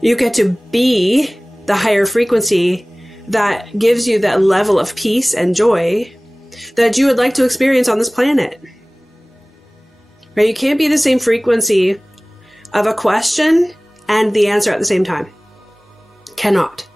you get to be the higher frequency that gives you that level of peace and joy that you would like to experience on this planet. Right? You can't be the same frequency of a question and the answer at the same time. Cannot.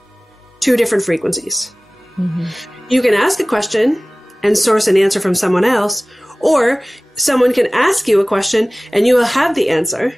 Two different frequencies. Mm-hmm. You can ask a question and source an answer from someone else, or someone can ask you a question and you will have the answer,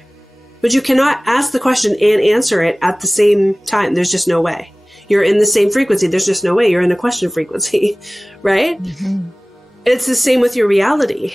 but you cannot ask the question and answer it at the same time. There's just no way. You're in the same frequency. There's just no way. You're in a question frequency, right? Mm-hmm. It's the same with your reality.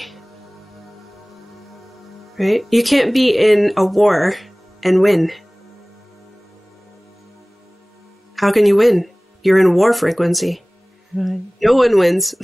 Right? You can't be in a war and win. How can you win? You're in war frequency. Right. No one wins.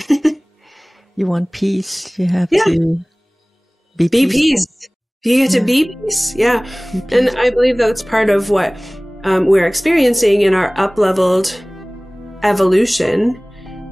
you want peace. You have yeah. to be, be peace. You get yeah. to be peace. Yeah. Be peace. And I believe that's part of what um, we're experiencing in our up leveled evolution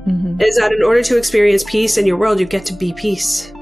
mm-hmm. is that in order to experience peace in your world, you get to be peace.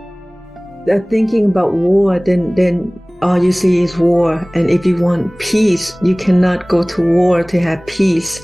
Uh, thinking about war, then then all you see is war. And if you want peace, you cannot go to war to have peace.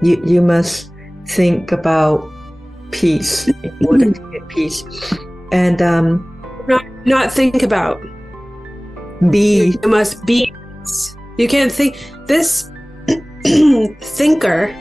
You you must think about peace in order to get peace. And um, not not think about. Be you must be. You can't think this thinker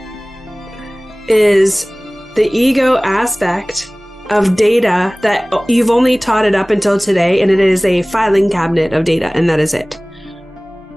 is the ego aspect of data that you've only taught it up until today, and it is a filing cabinet of data, and that is it.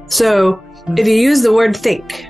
So if you use the word think,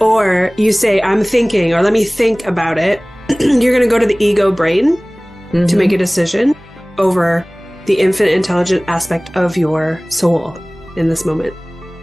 or you say, I'm thinking, or let me think about it, you're going to go to the ego brain mm-hmm. to make a decision over the infinite intelligent aspect of your soul in this moment.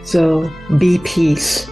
So be peace.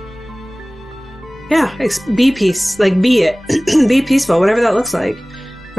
Yeah, be peace. Like be it. be peaceful, whatever that looks like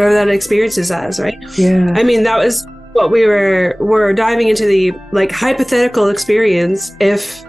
whatever that experience is as, right? Yeah. I mean, that was what we were were diving into the like hypothetical experience if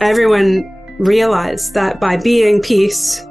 everyone realized that by being peace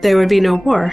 there would be no war.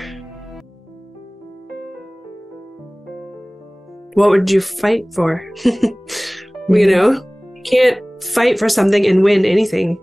What would you fight for? you mm. know, you can't fight for something and win anything.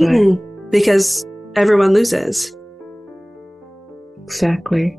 Right. because everyone loses. Exactly.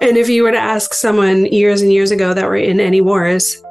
And if you were to ask someone years and years ago that were in any wars,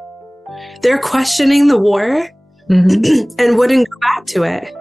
they're questioning the war mm-hmm. and wouldn't go back to it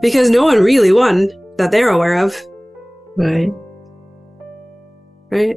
because no one really won that they're aware of. Right. Right.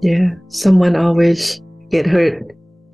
Yeah. Someone always get hurt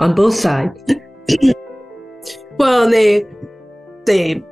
on both sides. well, they they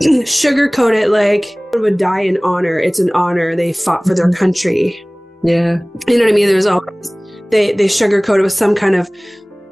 sugarcoat it like would die in honor. It's an honor. They fought for their mm-hmm. country. Yeah. You know what I mean? There's always they they sugarcoat it with some kind of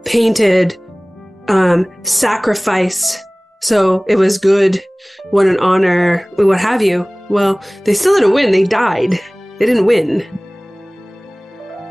painted um sacrifice. So it was good, what an honor, what have you. Well, they still didn't win. They died. They didn't win.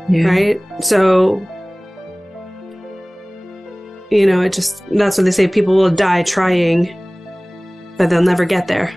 Yeah. Right? So you know, it just that's what they say people will die trying but they'll never get there.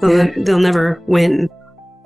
They'll, yeah. they'll never win.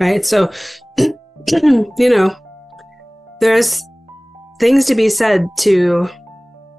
Right. So, you know, there's things to be said to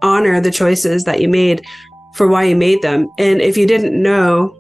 honor the choices that you made for why you made them. And if you didn't know,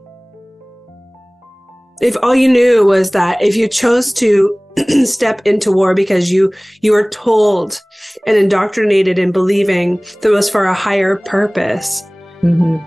if all you knew was that if you chose to step into war because you you were told and indoctrinated in believing that it was for a higher purpose, mm-hmm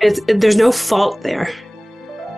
it's, there's no fault there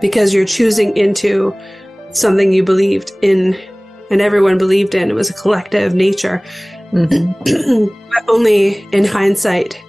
because you're choosing into something you believed in and everyone believed in. It was a collective nature. Mm-hmm. but only in hindsight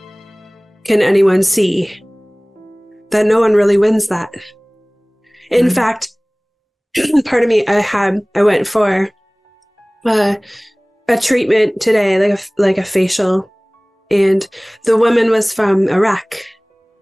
can anyone see that no one really wins that. In mm-hmm. fact, part of me, I had, I went for uh, a treatment today, like a, like a facial, and the woman was from Iraq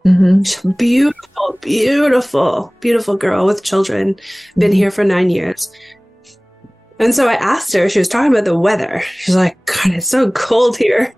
Mm-hmm. Beautiful, beautiful, beautiful girl with children. Been mm-hmm. here for nine years. And so I asked her, she was talking about the weather. She's like, God, it's so cold here.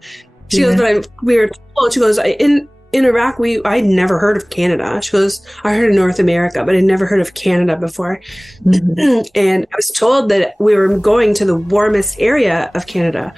She Yeah. goes, but I, we were told, she goes, I, in, in Iraq, we, I'd never heard of Canada. She goes, I heard of North America, but I'd never heard of Canada before. Mhm. and I was told that we were going to the warmest area of Canada.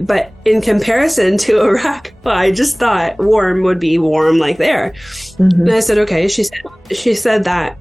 But in comparison to Iraq, well, I just thought warm would be warm like there. Mhm. And I said, okay. She said, she said that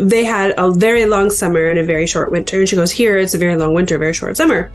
they had a very long summer and a very short winter. And she goes, here it's a very long winter, very short summer.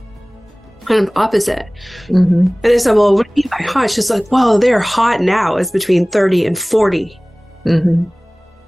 Kind of opposite. Mhm. And I said, well, what do you mean by hot? She's like, well, they're hot now. It's between 30 and 40. Mhm.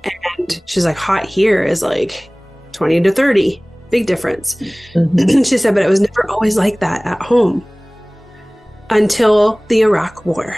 And she's like, hot here is like 20 to 30. Big difference. Mhm. she said, but it was never always like that at home until the Iraq War.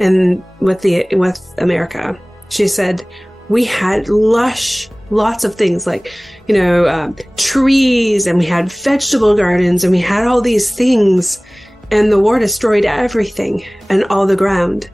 And with the with America, she said we had lush, lots of things like, you know, um, trees, and we had vegetable gardens, and we had all these things. And the war destroyed everything and all the ground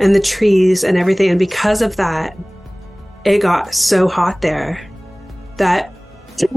and the trees and everything. And because of that, it got so hot there that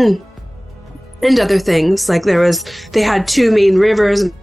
and other things like there was they had two main rivers and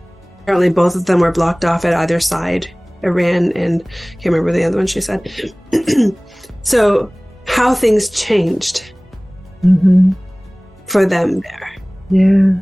apparently both of them were blocked off at either side iran and I can't remember the other one she said so how things changed Mhm. for them there Yeah.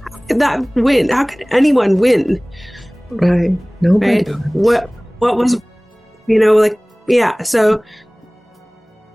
How Could that win how could anyone win Right. Nobody. right what what was you know like yeah so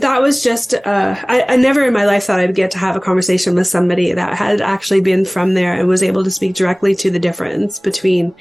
that was just uh I, I never in my life thought i'd get to have a conversation with somebody that had actually been from there and was able to speak directly to the difference between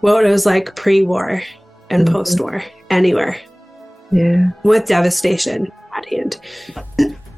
what it was like pre-war and Mhm. post-war anywhere Yeah. with devastation at hand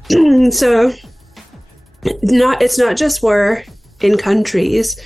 so not it's not just war in countries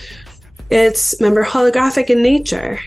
it's remember holographic in nature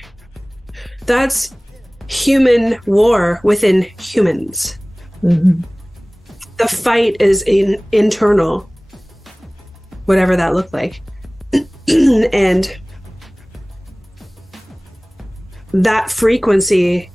that's human war within humans Mhm. the fight is in internal whatever that looked like and that frequency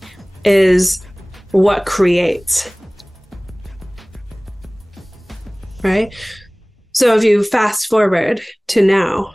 is what creates. Right? So if you fast forward to now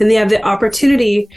and you have the opportunity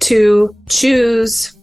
to choose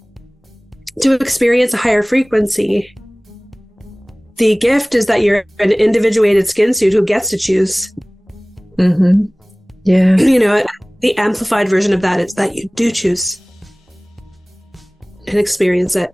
to experience a higher frequency. The gift is that you're an individuated skin suit who gets to choose. Mhm. Yeah. you know the amplified version of that is that you do choose and experience it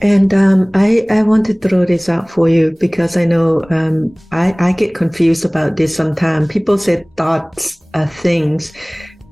And um, I, I want to throw this out for you because I know um, I, I get confused about this sometimes. People say thoughts are things,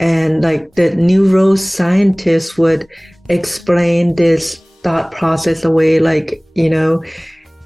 and like the neuroscientists would explain this thought process away, like, you know,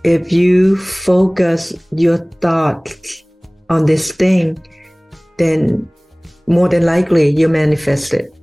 if you focus your thoughts on this thing, then more than likely you manifest it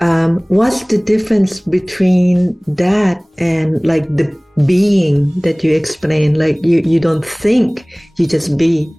um, what's the difference between that and like the being that you explain like you, you don't think you just be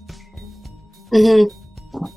Mm-hmm.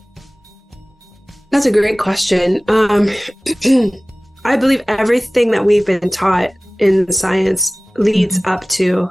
That's a great question. Um, I believe everything that we've been taught in science leads up to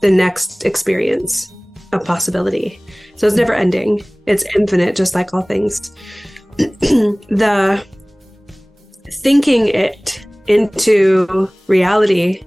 the next experience of possibility. So it's never ending, it's infinite, just like all things. the thinking it into reality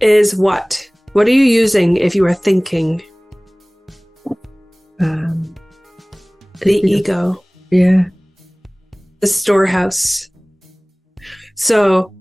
is what? What are you using if you are thinking? um, The ego. yeah the storehouse. So,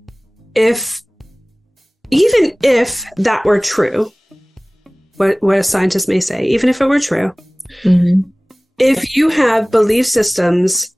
if even if that were true, what what a scientist may say, even if it were true, Mhm. if you have belief systems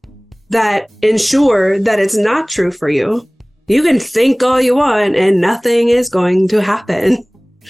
that ensure that it's not true for you, you can think all you want and nothing is going to happen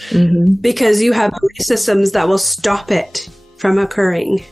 Mhm. because you have systems that will stop it from occurring.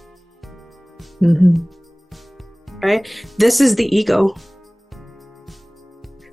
Mhm. right? This is the ego.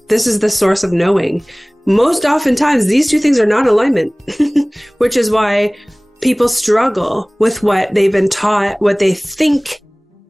This is the source of knowing. Most oftentimes, these two things are not alignment, which is why people struggle with what they've been taught, what they think.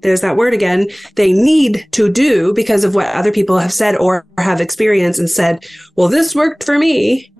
There's that word again. They need to do because of what other people have said or have experienced and said, well, this worked for me.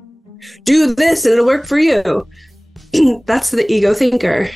Do this and it'll work for you. That's the ego thinker.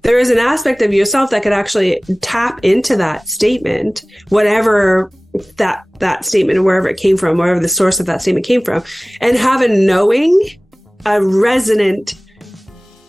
There is an aspect of yourself that could actually tap into that statement, whatever that that statement, wherever it came from, wherever the source of that statement came from, and have a knowing, a resonant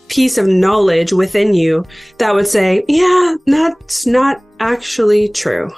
piece of knowledge within you that would say, yeah, that's not actually true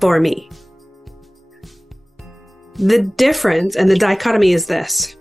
for me. The difference and the dichotomy is this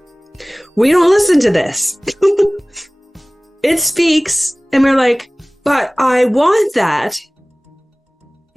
we don't listen to this. it speaks, and we're like, but I want that.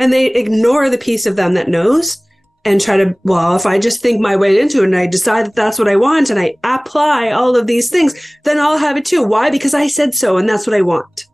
And they ignore the piece of them that knows and try to, well, if I just think my way into it and I decide that that's what I want and I apply all of these things, then I'll have it too. Why? Because I said so and that's what I want.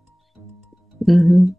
Mm-hmm.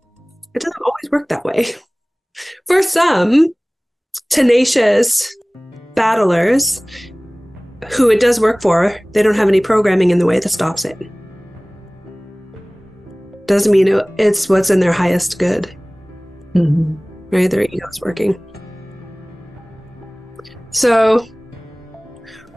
It doesn't always work that way. For some tenacious battlers who it does work for, they don't have any programming in the way that stops it. Doesn't mean it's what's in their highest good. Mm-hmm. Right? Their ego's working. So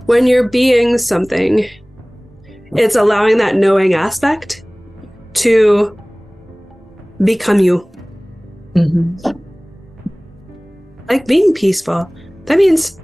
when you're being something, it's allowing that knowing aspect to become you. Mm-hmm. Like being peaceful. That means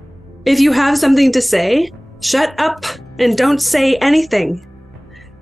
if you have something to say, shut up and don't say anything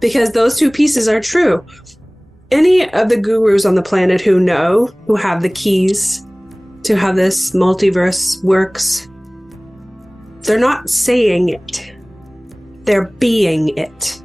because those two pieces are true. Any of the gurus on the planet who know, who have the keys to how this multiverse works, they're not saying it, they're being it.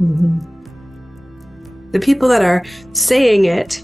Mm-hmm. The people that are saying it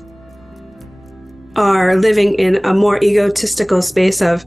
are living in a more egotistical space of,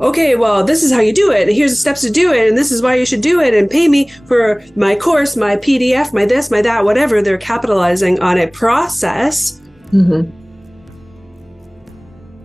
okay, well, this is how you do it, and here's the steps to do it, and this is why you should do it, and pay me for my course, my PDF, my this, my that, whatever. They're capitalizing on a process mm-hmm.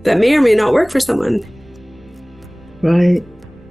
that may or may not work for someone. Right.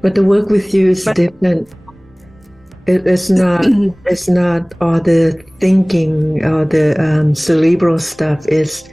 But the work with you is but, different. It, it's not. it's not all the thinking or the um, cerebral stuff. It's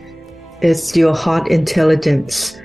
it's your heart intelligence.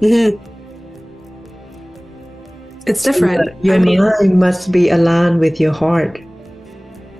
Mm-hmm. It's different. Your, mind mean, must be aligned with your heart.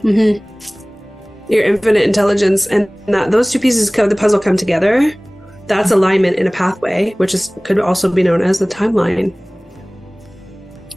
Mm-hmm. Your infinite intelligence and that those two pieces of the puzzle come together. That's alignment in a pathway, which is could also be known as the timeline.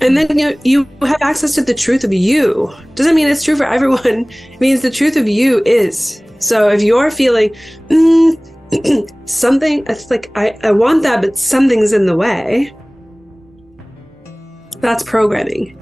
And then you you have access to the truth of you. Doesn't mean it's true for everyone. It means the truth of you is. So if you're feeling mm, something, it's like I, I want that, but something's in the way. That's programming.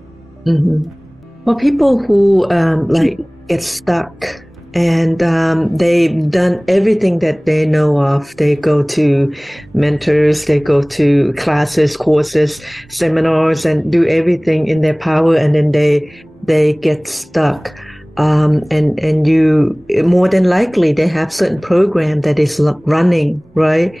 Mm-hmm. Well, people who um, like get stuck and um, they've done everything that they know of. They go to mentors, they go to classes, courses, seminars, and do everything in their power, and then they they get stuck. Um, and and you more than likely they have certain program that is running right,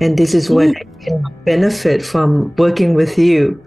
and this is when mm-hmm. they can benefit from working with you.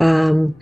Um,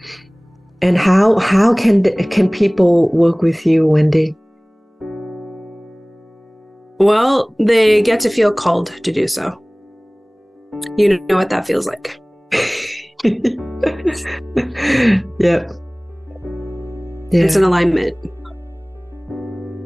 and how how can can people work with you, Wendy? Well, they get to feel called to do so. You know what that feels like. yep. Yeah. It's an alignment.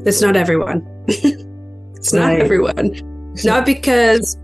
It's not everyone. it's not everyone. Not because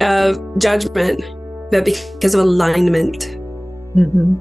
of judgment, but because of alignment. Mm-hmm.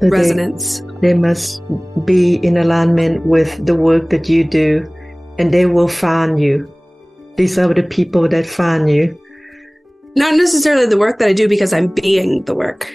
So resonance. They, they must be in alignment with the work that you do and they will find you. These are the people that find you. Not necessarily the work that I do because I'm being the work.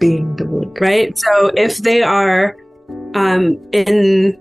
Being the work. Right? So if they are um, in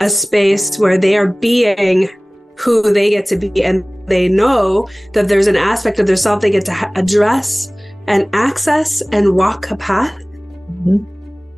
a space where they are being who they get to be and they know that there's an aspect of their self they get to ha- address and access and walk a path, mm-hmm.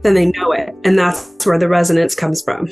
then they know it. And that's where the resonance comes from.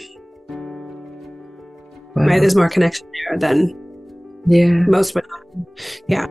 Wow. Right? There's more connection there than yeah most women. Yeah.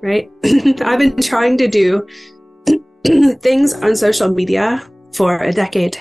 Right? I've been trying to do things on social media for a decade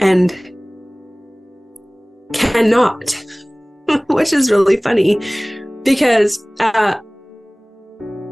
and cannot, which is really funny because uh,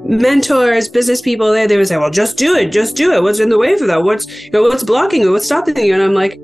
mentors, business people, they, they would say, well, just do it. Just do it. What's in the way for that? What's, you know, what's blocking you? What's stopping you? And I'm like,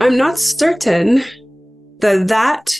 I'm not certain that that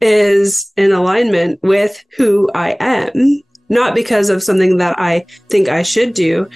is in alignment with who I am, not because of something that I think I should do,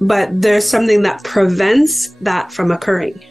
but there's something that prevents that from occurring.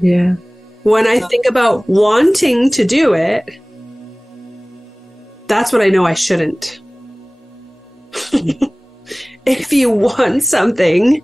Yeah. When I think about wanting to do it, that's what I know I shouldn't. if you want something,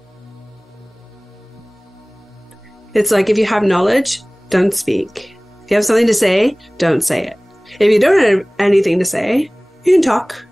it's like if you have knowledge, don't speak. If you have something to say, don't say it. If you don't have anything to say, you can talk.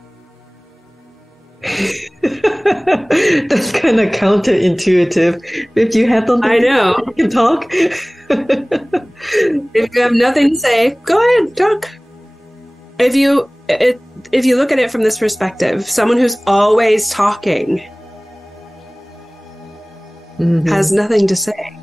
That's kind of counterintuitive. If you have something, I know. you can talk. if you have nothing to say, go ahead, talk. If you it, if you look at it from this perspective, someone who's always talking Mhm. has nothing to say.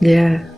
Yeah.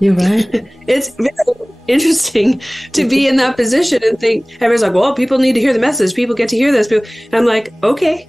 You're right. It's very interesting to be in that position and think everyone's like, well, people need to hear the message. People get to hear this. And I'm like, okay.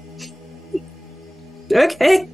okay.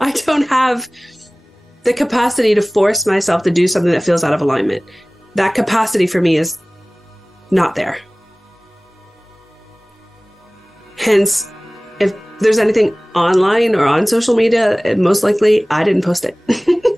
I don't have the capacity to force myself to do something that feels out of alignment. That capacity for me is not there. Hence, if there's anything online or on social media, most likely I didn't post it.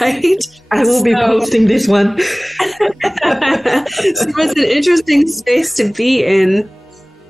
right? I will be posting this one. so it's an interesting space to be in.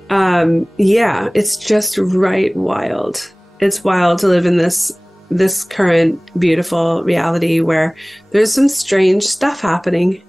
Um, yeah, it's just right wild. It's wild to live in this this current beautiful reality where there's some strange stuff happening.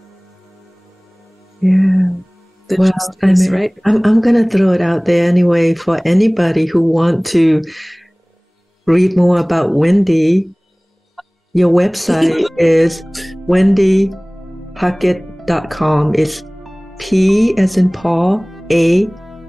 Yeah. That Well, I is, mean, right? I'm, I'm going to throw it out there anyway for anybody who want to read more about Wendy. Your website is wendypaquette.com. It's P as in Paul, A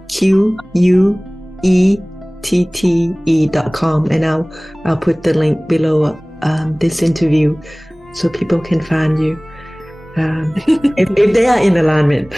Q U E T T E dot com. And I'll, I'll put the link below um, this interview so people can find you. Um, if, if they are in alignment.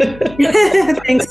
Thanks.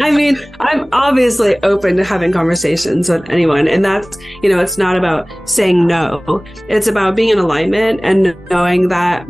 I mean, I'm obviously open to having conversations with anyone, and that's you know, it's not about saying no. It's about being in alignment and knowing that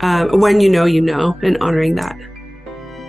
um, when you know, you know, and honoring that.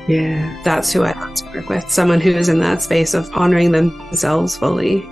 Yeah. That's who I like to work with. Someone who is in that space of honoring themselves fully.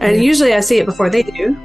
And Yeah. usually, I see it before they do,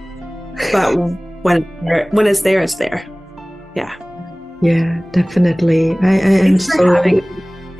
but when when it's there, it's there. Yeah. Yeah, definitely. I, I am so having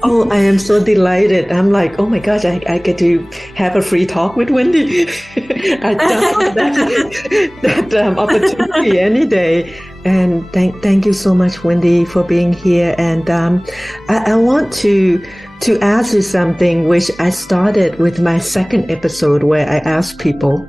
oh, I am so delighted. I'm like, oh my gosh, I, I get to have a free talk with Wendy. I just want that that um, opportunity any day. And thank thank you so much, Wendy, for being here. And um, I, I want to to ask you something, which I started with my second episode where I asked people.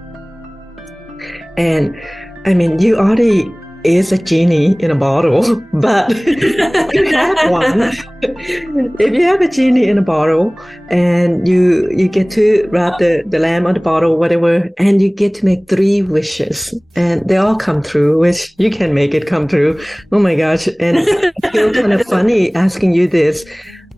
And I mean, you already is a genie in a bottle, but if you have one. if you have a genie in a bottle and you you get to wrap the, the lamp on the bottle, whatever, and you get to make three wishes and they all come true, which you can make it come true. Oh my gosh. And I feel kind of funny asking you this,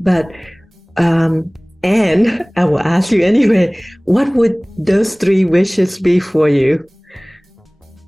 but um and I will ask you anyway, what would those three wishes be for you?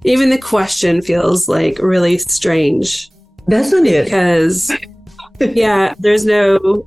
Even the question feels like really strange Doesn't it? because yeah there's no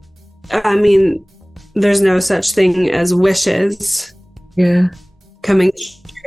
i mean there's no such thing as wishes Yeah. coming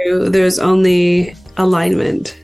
true there's only alignment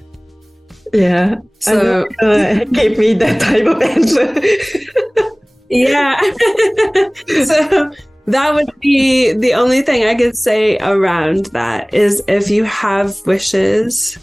Yeah. So uh, gave me that type of answer. yeah so that would be the only thing i could say around that is if you have wishes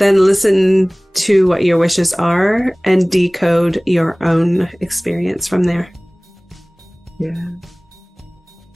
then listen to what your wishes are and decode your own experience from there. Yeah.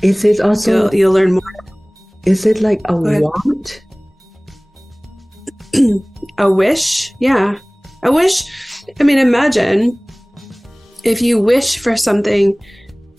Is it also you'll, you'll learn more. Is it like a want? a wish? Yeah. A wish? I mean imagine if you wish for something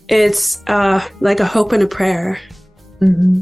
it's uh like a hope and a prayer. Hmm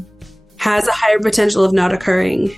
has a higher potential of not occurring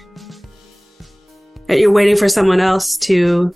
you're waiting for someone else to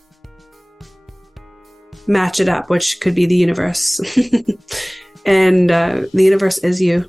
match it up, which could be the universe. and uh, the universe is you.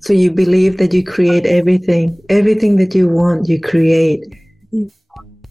So you believe that you create everything, everything that you want, you create.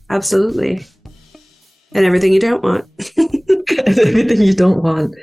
Absolutely. And everything you don't want. everything you don't want.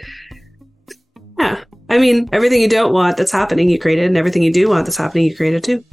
Yeah. I mean, everything you don't want that's happening, you created, and everything you do want that's happening, you created too.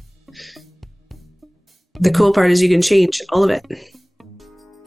The cool part is you can change all of it.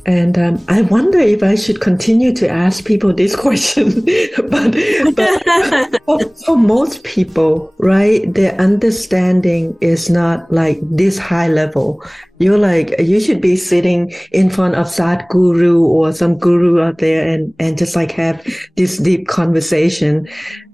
And um, I wonder if I should continue to ask people this question. but, but for, for, most people, right, their understanding is not like this high level. You're like, you should be sitting in front of Sadhguru or some guru out there and, and just like have this deep conversation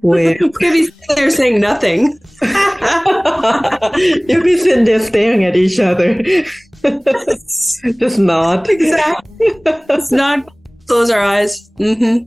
where. you could be sitting there saying nothing. You'll be sitting there staring at each other. Just nod. Exactly. Just nod. Close our eyes. Mm-hmm.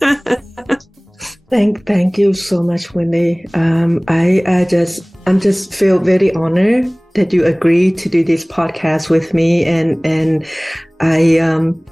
thank, thank you so much, Wendy. Um, I, I just, I'm just feel very honored that you agreed to do this podcast with me, and and I, um,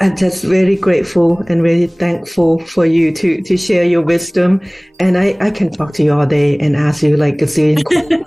I'm just very grateful and really thankful for you to to share your wisdom. And I, I can talk to you all day and ask you like a zillion questions.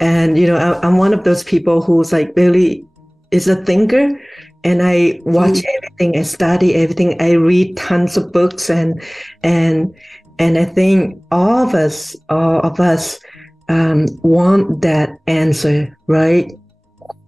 And, you know, I, am one of those people who's like really is a thinker and I watch mm. everything, I study everything, I read tons of books and, and, and I think all of us, all of us, um, want that answer, right?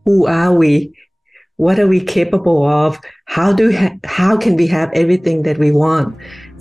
Who are we? What are we capable of? How do, ha- how can we have everything that we want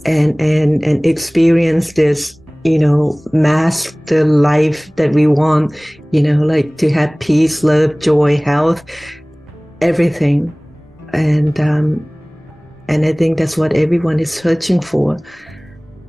and, and, and experience this you know, mask the life that we want, you know, like to have peace, love, joy, health, everything. And, um, and I think that's what everyone is searching for.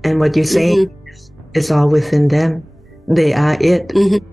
And what you're saying mm-hmm. is all within them. They are it. Mm-hmm.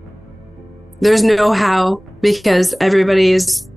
There's no how because everybody's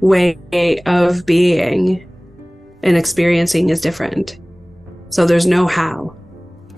way of being and experiencing is different. So there's no how.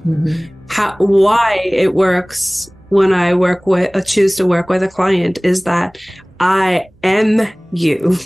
Mm-hmm how why it works when I work with uh, choose to work with a client is that I am you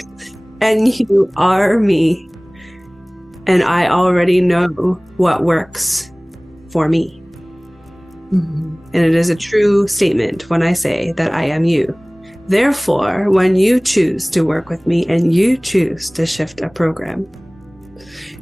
and you are me and I already know what works for me. Mm-hmm. And it is a true statement when I say that I am you. Therefore, when you choose to work with me and you choose to shift a program,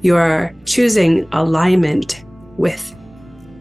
you are choosing alignment with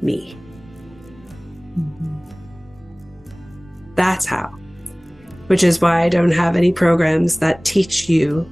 me. Mm-hmm. That's how. Which is why I don't have any programs that teach you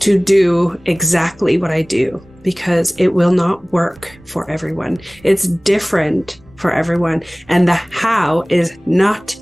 to do exactly what I do because it will not work for everyone. It's different for everyone, and the how is not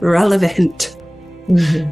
relevant. Mm-hmm.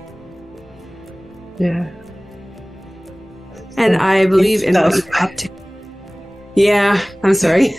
Yeah. And I believe in what you have to yeah, I'm sorry.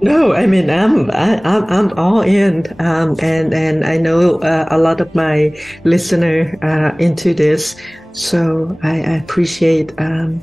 no, I mean I'm I, am I'm, I'm all in, um, and and I know uh, a lot of my listener uh, into this, so I, I appreciate um,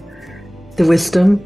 the wisdom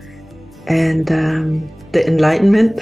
and um, the enlightenment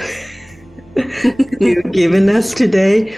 you've given us today.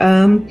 Um,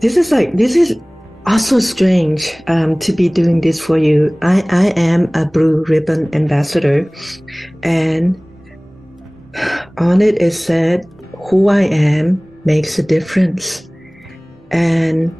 this is like this is also strange um, to be doing this for you. I, I am a Blue Ribbon Ambassador, and on it is said, Who I am makes a difference. And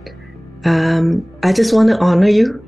um, I just want to honor you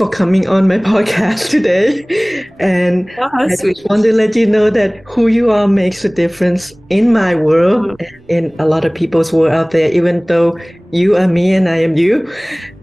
for coming on my podcast today. And oh, I just want to let you know that who you are makes a difference in my world mm-hmm. and in a lot of people's world out there, even though you are me and I am you.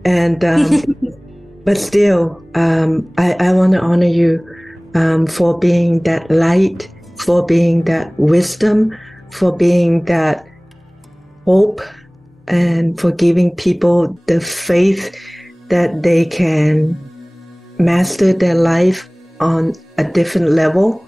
And, um, but still, um, I, I want to honor you um, for being that light, for being that wisdom, for being that hope, and for giving people the faith that they can master their life on a different level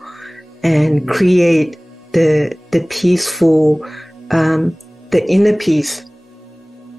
and create the the peaceful um, the inner peace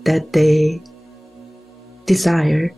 that they desire.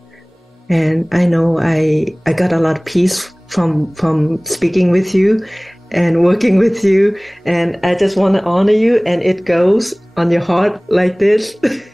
And i know i i got a lot of peace from from speaking with you and working with you. And i just want to honor you and it goes on your heart like this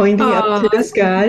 pointing up to the sky,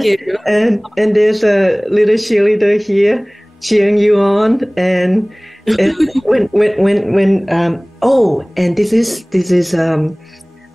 and and there's a little cheerleader here cheering you on, and, and when when when when um oh, and this is this is um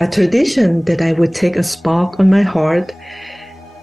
a tradition that I would take a spark on my heart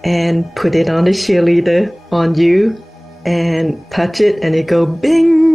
and put it on the cheerleader on you and touch it and it go bing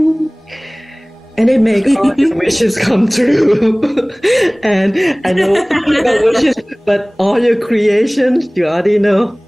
and it make all your wishes come true. and I know your wishes, but all your creations, you already know,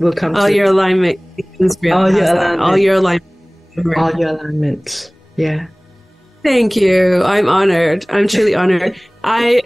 will come. All true. your alignment, all your alignment, all your alignment, all your alignments. Yeah. Thank you. I'm honored. I'm truly honored. I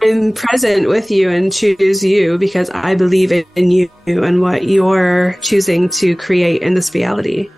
I'm present with you and choose you because I believe in you and what you're choosing to create in this reality.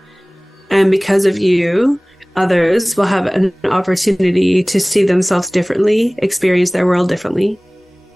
And because of you, others will have an opportunity to see themselves differently, experience their world differently,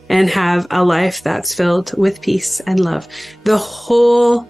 and have a life that's filled with peace and love. The whole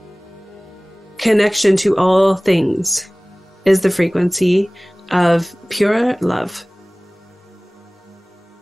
connection to all things is the frequency of pure love.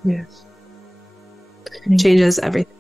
Yes. Thank Changes everything.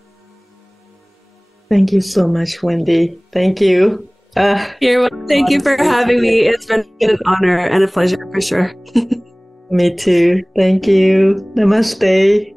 Thank you so much, Wendy. Thank you. Uh, You're welcome. Thank you for having me. It's been an honor and a pleasure for sure. me too. Thank you. Namaste.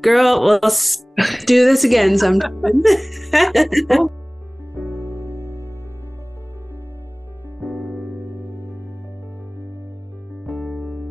Girl, we'll do this again sometime.